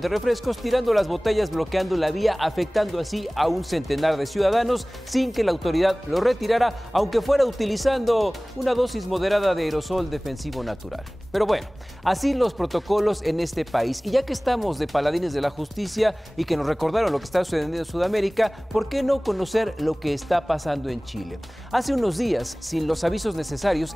de refrescos tirando las botellas bloqueando la vía, afectando así a un centenar de ciudadanos sin que la autoridad lo retirara, aunque fuera utilizando una dosis moderada de aerosol defensivo natural. Pero bueno, así los protocolos en este país. Y ya que estamos de paladines de la justicia y que nos recordaron lo que está sucediendo en Sudamérica, ¿por qué no conocer lo que está pasando en Chile? Hace unos días, sin los avisos necesarios,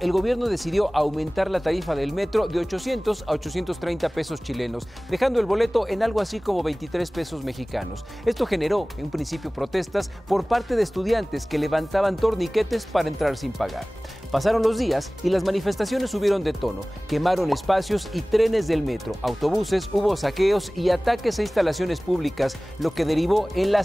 el gobierno decidió aumentar la tarifa del metro de 800 a 800 830 pesos chilenos, dejando el boleto en algo así como 23 pesos mexicanos. Esto generó en un principio protestas por parte de estudiantes que levantaban torniquetes para entrar sin pagar. Pasaron los días y las manifestaciones subieron de tono, quemaron espacios y trenes del metro, autobuses, hubo saqueos y ataques a instalaciones públicas, lo que derivó en la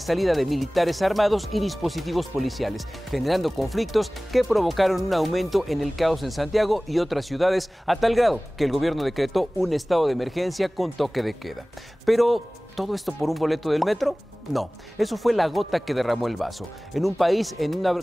salida de militares armados y dispositivos policiales, generando conflictos que provocaron un aumento en el caos en Santiago y otras ciudades, a tal grado que el gobierno decretó un estado de emergencia con toque de queda. Pero ¿Todo esto por un boleto del metro? No, eso fue la gota que derramó el vaso. En un país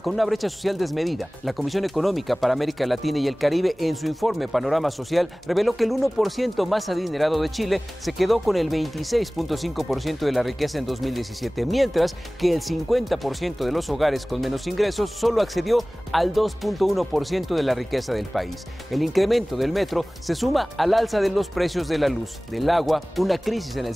con una brecha social desmedida, la Comisión Económica para América Latina y el Caribe, en su informe Panorama Social, reveló que el 1% más adinerado de Chile se quedó con el 26.5% de la riqueza en 2017, mientras que el 50% de los hogares con menos ingresos solo accedió al 2.1% de la riqueza del país. El incremento del metro se suma al alza de los precios de la luz, del agua, una crisis en el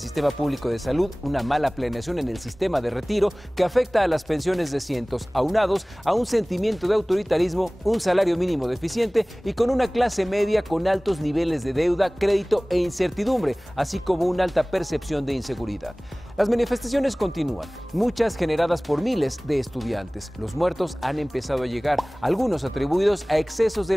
sistema público de Salud una mala planeación en el sistema de retiro que afecta a las pensiones de cientos, aunados a un sentimiento de autoritarismo, un salario mínimo deficiente y con una clase media con altos niveles de deuda, crédito e incertidumbre, así como una alta percepción de inseguridad. Las manifestaciones continúan, muchas generadas por miles de estudiantes. Los muertos han empezado a llegar, algunos atribuidos a excesos de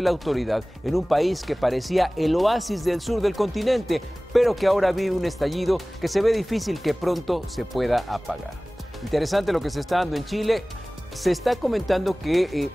la autoridad en un país que parecía el oasis del sur del continente, pero que ahora vive un estallido que se ve difícil que pronto se pueda apagar. Interesante lo que se está dando en Chile. Se está comentando que eh,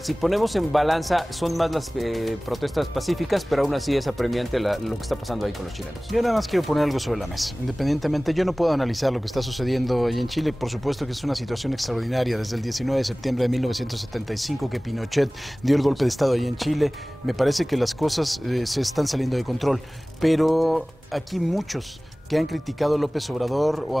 si ponemos en balanza, son más las eh, protestas pacíficas, pero aún así es apremiante lo que está pasando ahí con los chilenos. Yo nada más quiero poner algo sobre la mesa. Independientemente, yo no puedo analizar lo que está sucediendo ahí en Chile. Por supuesto que es una situación extraordinaria. Desde el 19 de septiembre de 1975 que Pinochet dio el golpe de Estado ahí en Chile, me parece que las cosas eh, se están saliendo de control. Pero aquí muchos que han criticado a López Obrador o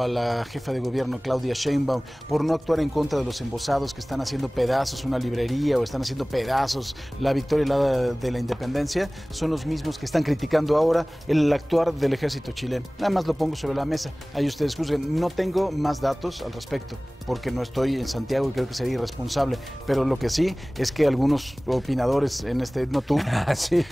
a la jefa de gobierno Claudia Sheinbaum por no actuar en contra de los embosados que están haciendo pedazos una librería o están haciendo pedazos la victoria de la independencia, son los mismos que están criticando ahora el actuar del ejército chileno. Nada más lo pongo sobre la mesa, ahí ustedes juzguen. No tengo más datos al respecto porque no estoy en Santiago y creo que sería irresponsable, pero lo que sí es que algunos opinadores en este, no tú, ah, sí.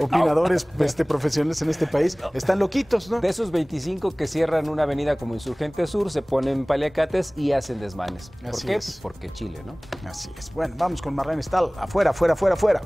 opinadores este, profesionales en este país están loquitos, ¿no? De esos 25 que cierran una avenida como Insurgente Sur, se ponen paliacates y hacen desmanes. ¿Por qué? Pues porque Chile, ¿no? Así es. Bueno, vamos con Marlene Stahl. Afuera, afuera, afuera, afuera.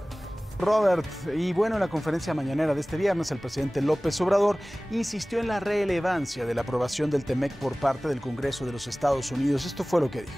Robert, y bueno, en la conferencia mañanera de este viernes, el presidente López Obrador insistió en la relevancia de la aprobación del TEMEC por parte del Congreso de los Estados Unidos. Esto fue lo que dijo.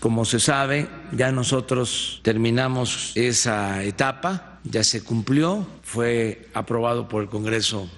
Como se sabe, ya nosotros terminamos esa etapa, ya se cumplió, fue aprobado por el Congreso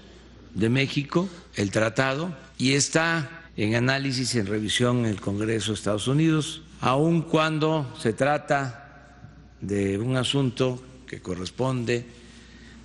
de México, el tratado, y está en análisis y en revisión en el Congreso de Estados Unidos, aun cuando se trata de un asunto que corresponde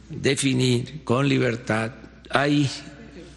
definir con libertad, hay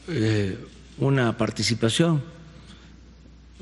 eh, una participación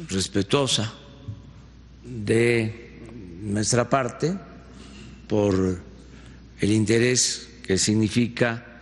respetuosa de nuestra parte por el interés que significa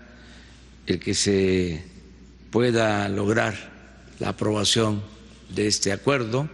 el que se pueda lograr la aprobación de este acuerdo,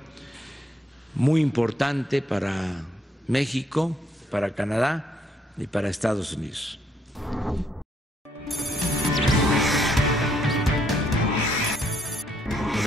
muy importante para México, para Canadá y para Estados Unidos.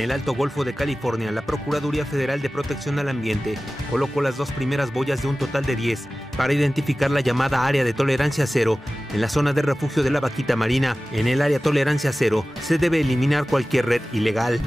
El Alto Golfo de California, la Procuraduría Federal de Protección al Ambiente colocó las dos primeras boyas de un total de 10 para identificar la llamada área de tolerancia cero en la zona de refugio de la vaquita marina. En el área tolerancia cero se debe eliminar cualquier red ilegal.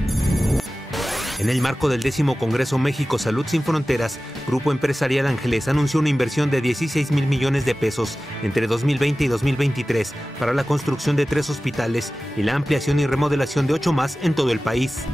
En el marco del décimo Congreso México Salud Sin Fronteras, Grupo Empresarial Ángeles anunció una inversión de 16 mil millones de pesos entre 2020 y 2023 para la construcción de tres hospitales y la ampliación y remodelación de ocho más en todo el país.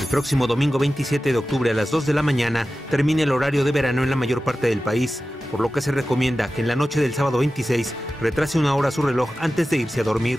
El próximo domingo 27 de octubre a las 2 de la mañana termina el horario de verano en la mayor parte del país, por lo que se recomienda que en la noche del sábado 26 retrase una hora su reloj antes de irse a dormir.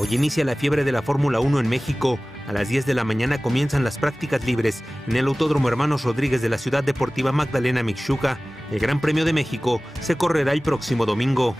Hoy inicia la fiebre de la Fórmula 1 en México. A las 10 de la mañana comienzan las prácticas libres en el Autódromo Hermanos Rodríguez de la Ciudad Deportiva Magdalena Mixuca. El Gran Premio de México se correrá el próximo domingo.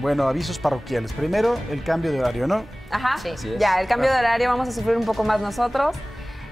Bueno, avisos parroquiales. Primero, el cambio de horario, ¿no? Ajá. Ya, el cambio de horario vamos a sufrir un poco más nosotros.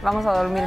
Vamos a dormir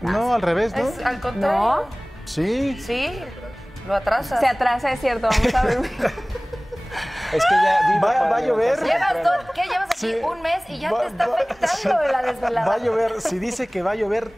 menos. No, al revés, ¿no? Es al contrario. Sí. Sí, lo atrasa. Se atrasa, es cierto, vamos a ver. Es que ya va, va a llover. Llevas todo, ¿Qué llevas aquí? Un mes y ya Va- te está va- afectando la desvelada. Va a llover. Si dice que va a llover,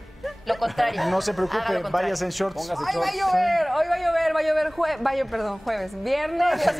Lo contrario. no se preocupe, vayas en shorts. Hoy va a llover, hoy va a llover, va a llover jueves, va a llover, perdón, jueves, viernes.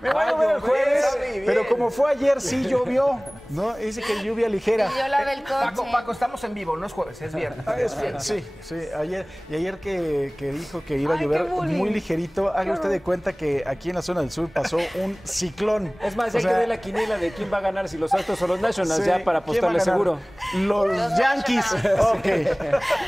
Me va a llover el jueves, pero como fue ayer, sí llovió. ¿no? Dice que lluvia ligera. Y yo lavé el coche. Paco, Paco, estamos en vivo, no es jueves, es viernes. Ah, es bien, Sí, sí, ayer, y ayer que, que dijo que iba a llover muy ligerito, haga usted de cuenta que aquí en la zona del sur pasó un ciclón. Es más, O hay sea, que ver la quiniela de quién va a ganar, si los Astros o los Nationals, sí, ya para ¿quién va a apostarle seguro. Los, Yankees. Ok.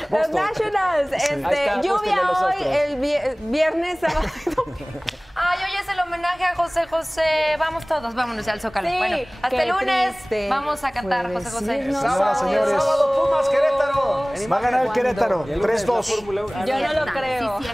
Los Nationals, este, está, lluvia hoy, el vie- viernes, sábado y domingo. Ay, hoy es el homenaje a José José. Vamos todos, vámonos ya al Zócalo. Sí, bueno, hasta el lunes vamos a cantar José José. Sábado, señores. Sábado, Pumas, Querétaro. Va a ganar el. Querétaro. Y el lunes la 3-2. Fórmula uno. Ah, Yo no lo creo. sí,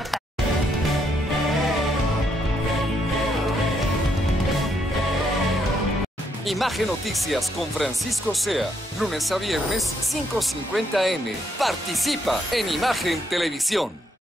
Imagen Noticias con Francisco Sea, lunes a viernes 5.50 M. Participa en Imagen Televisión.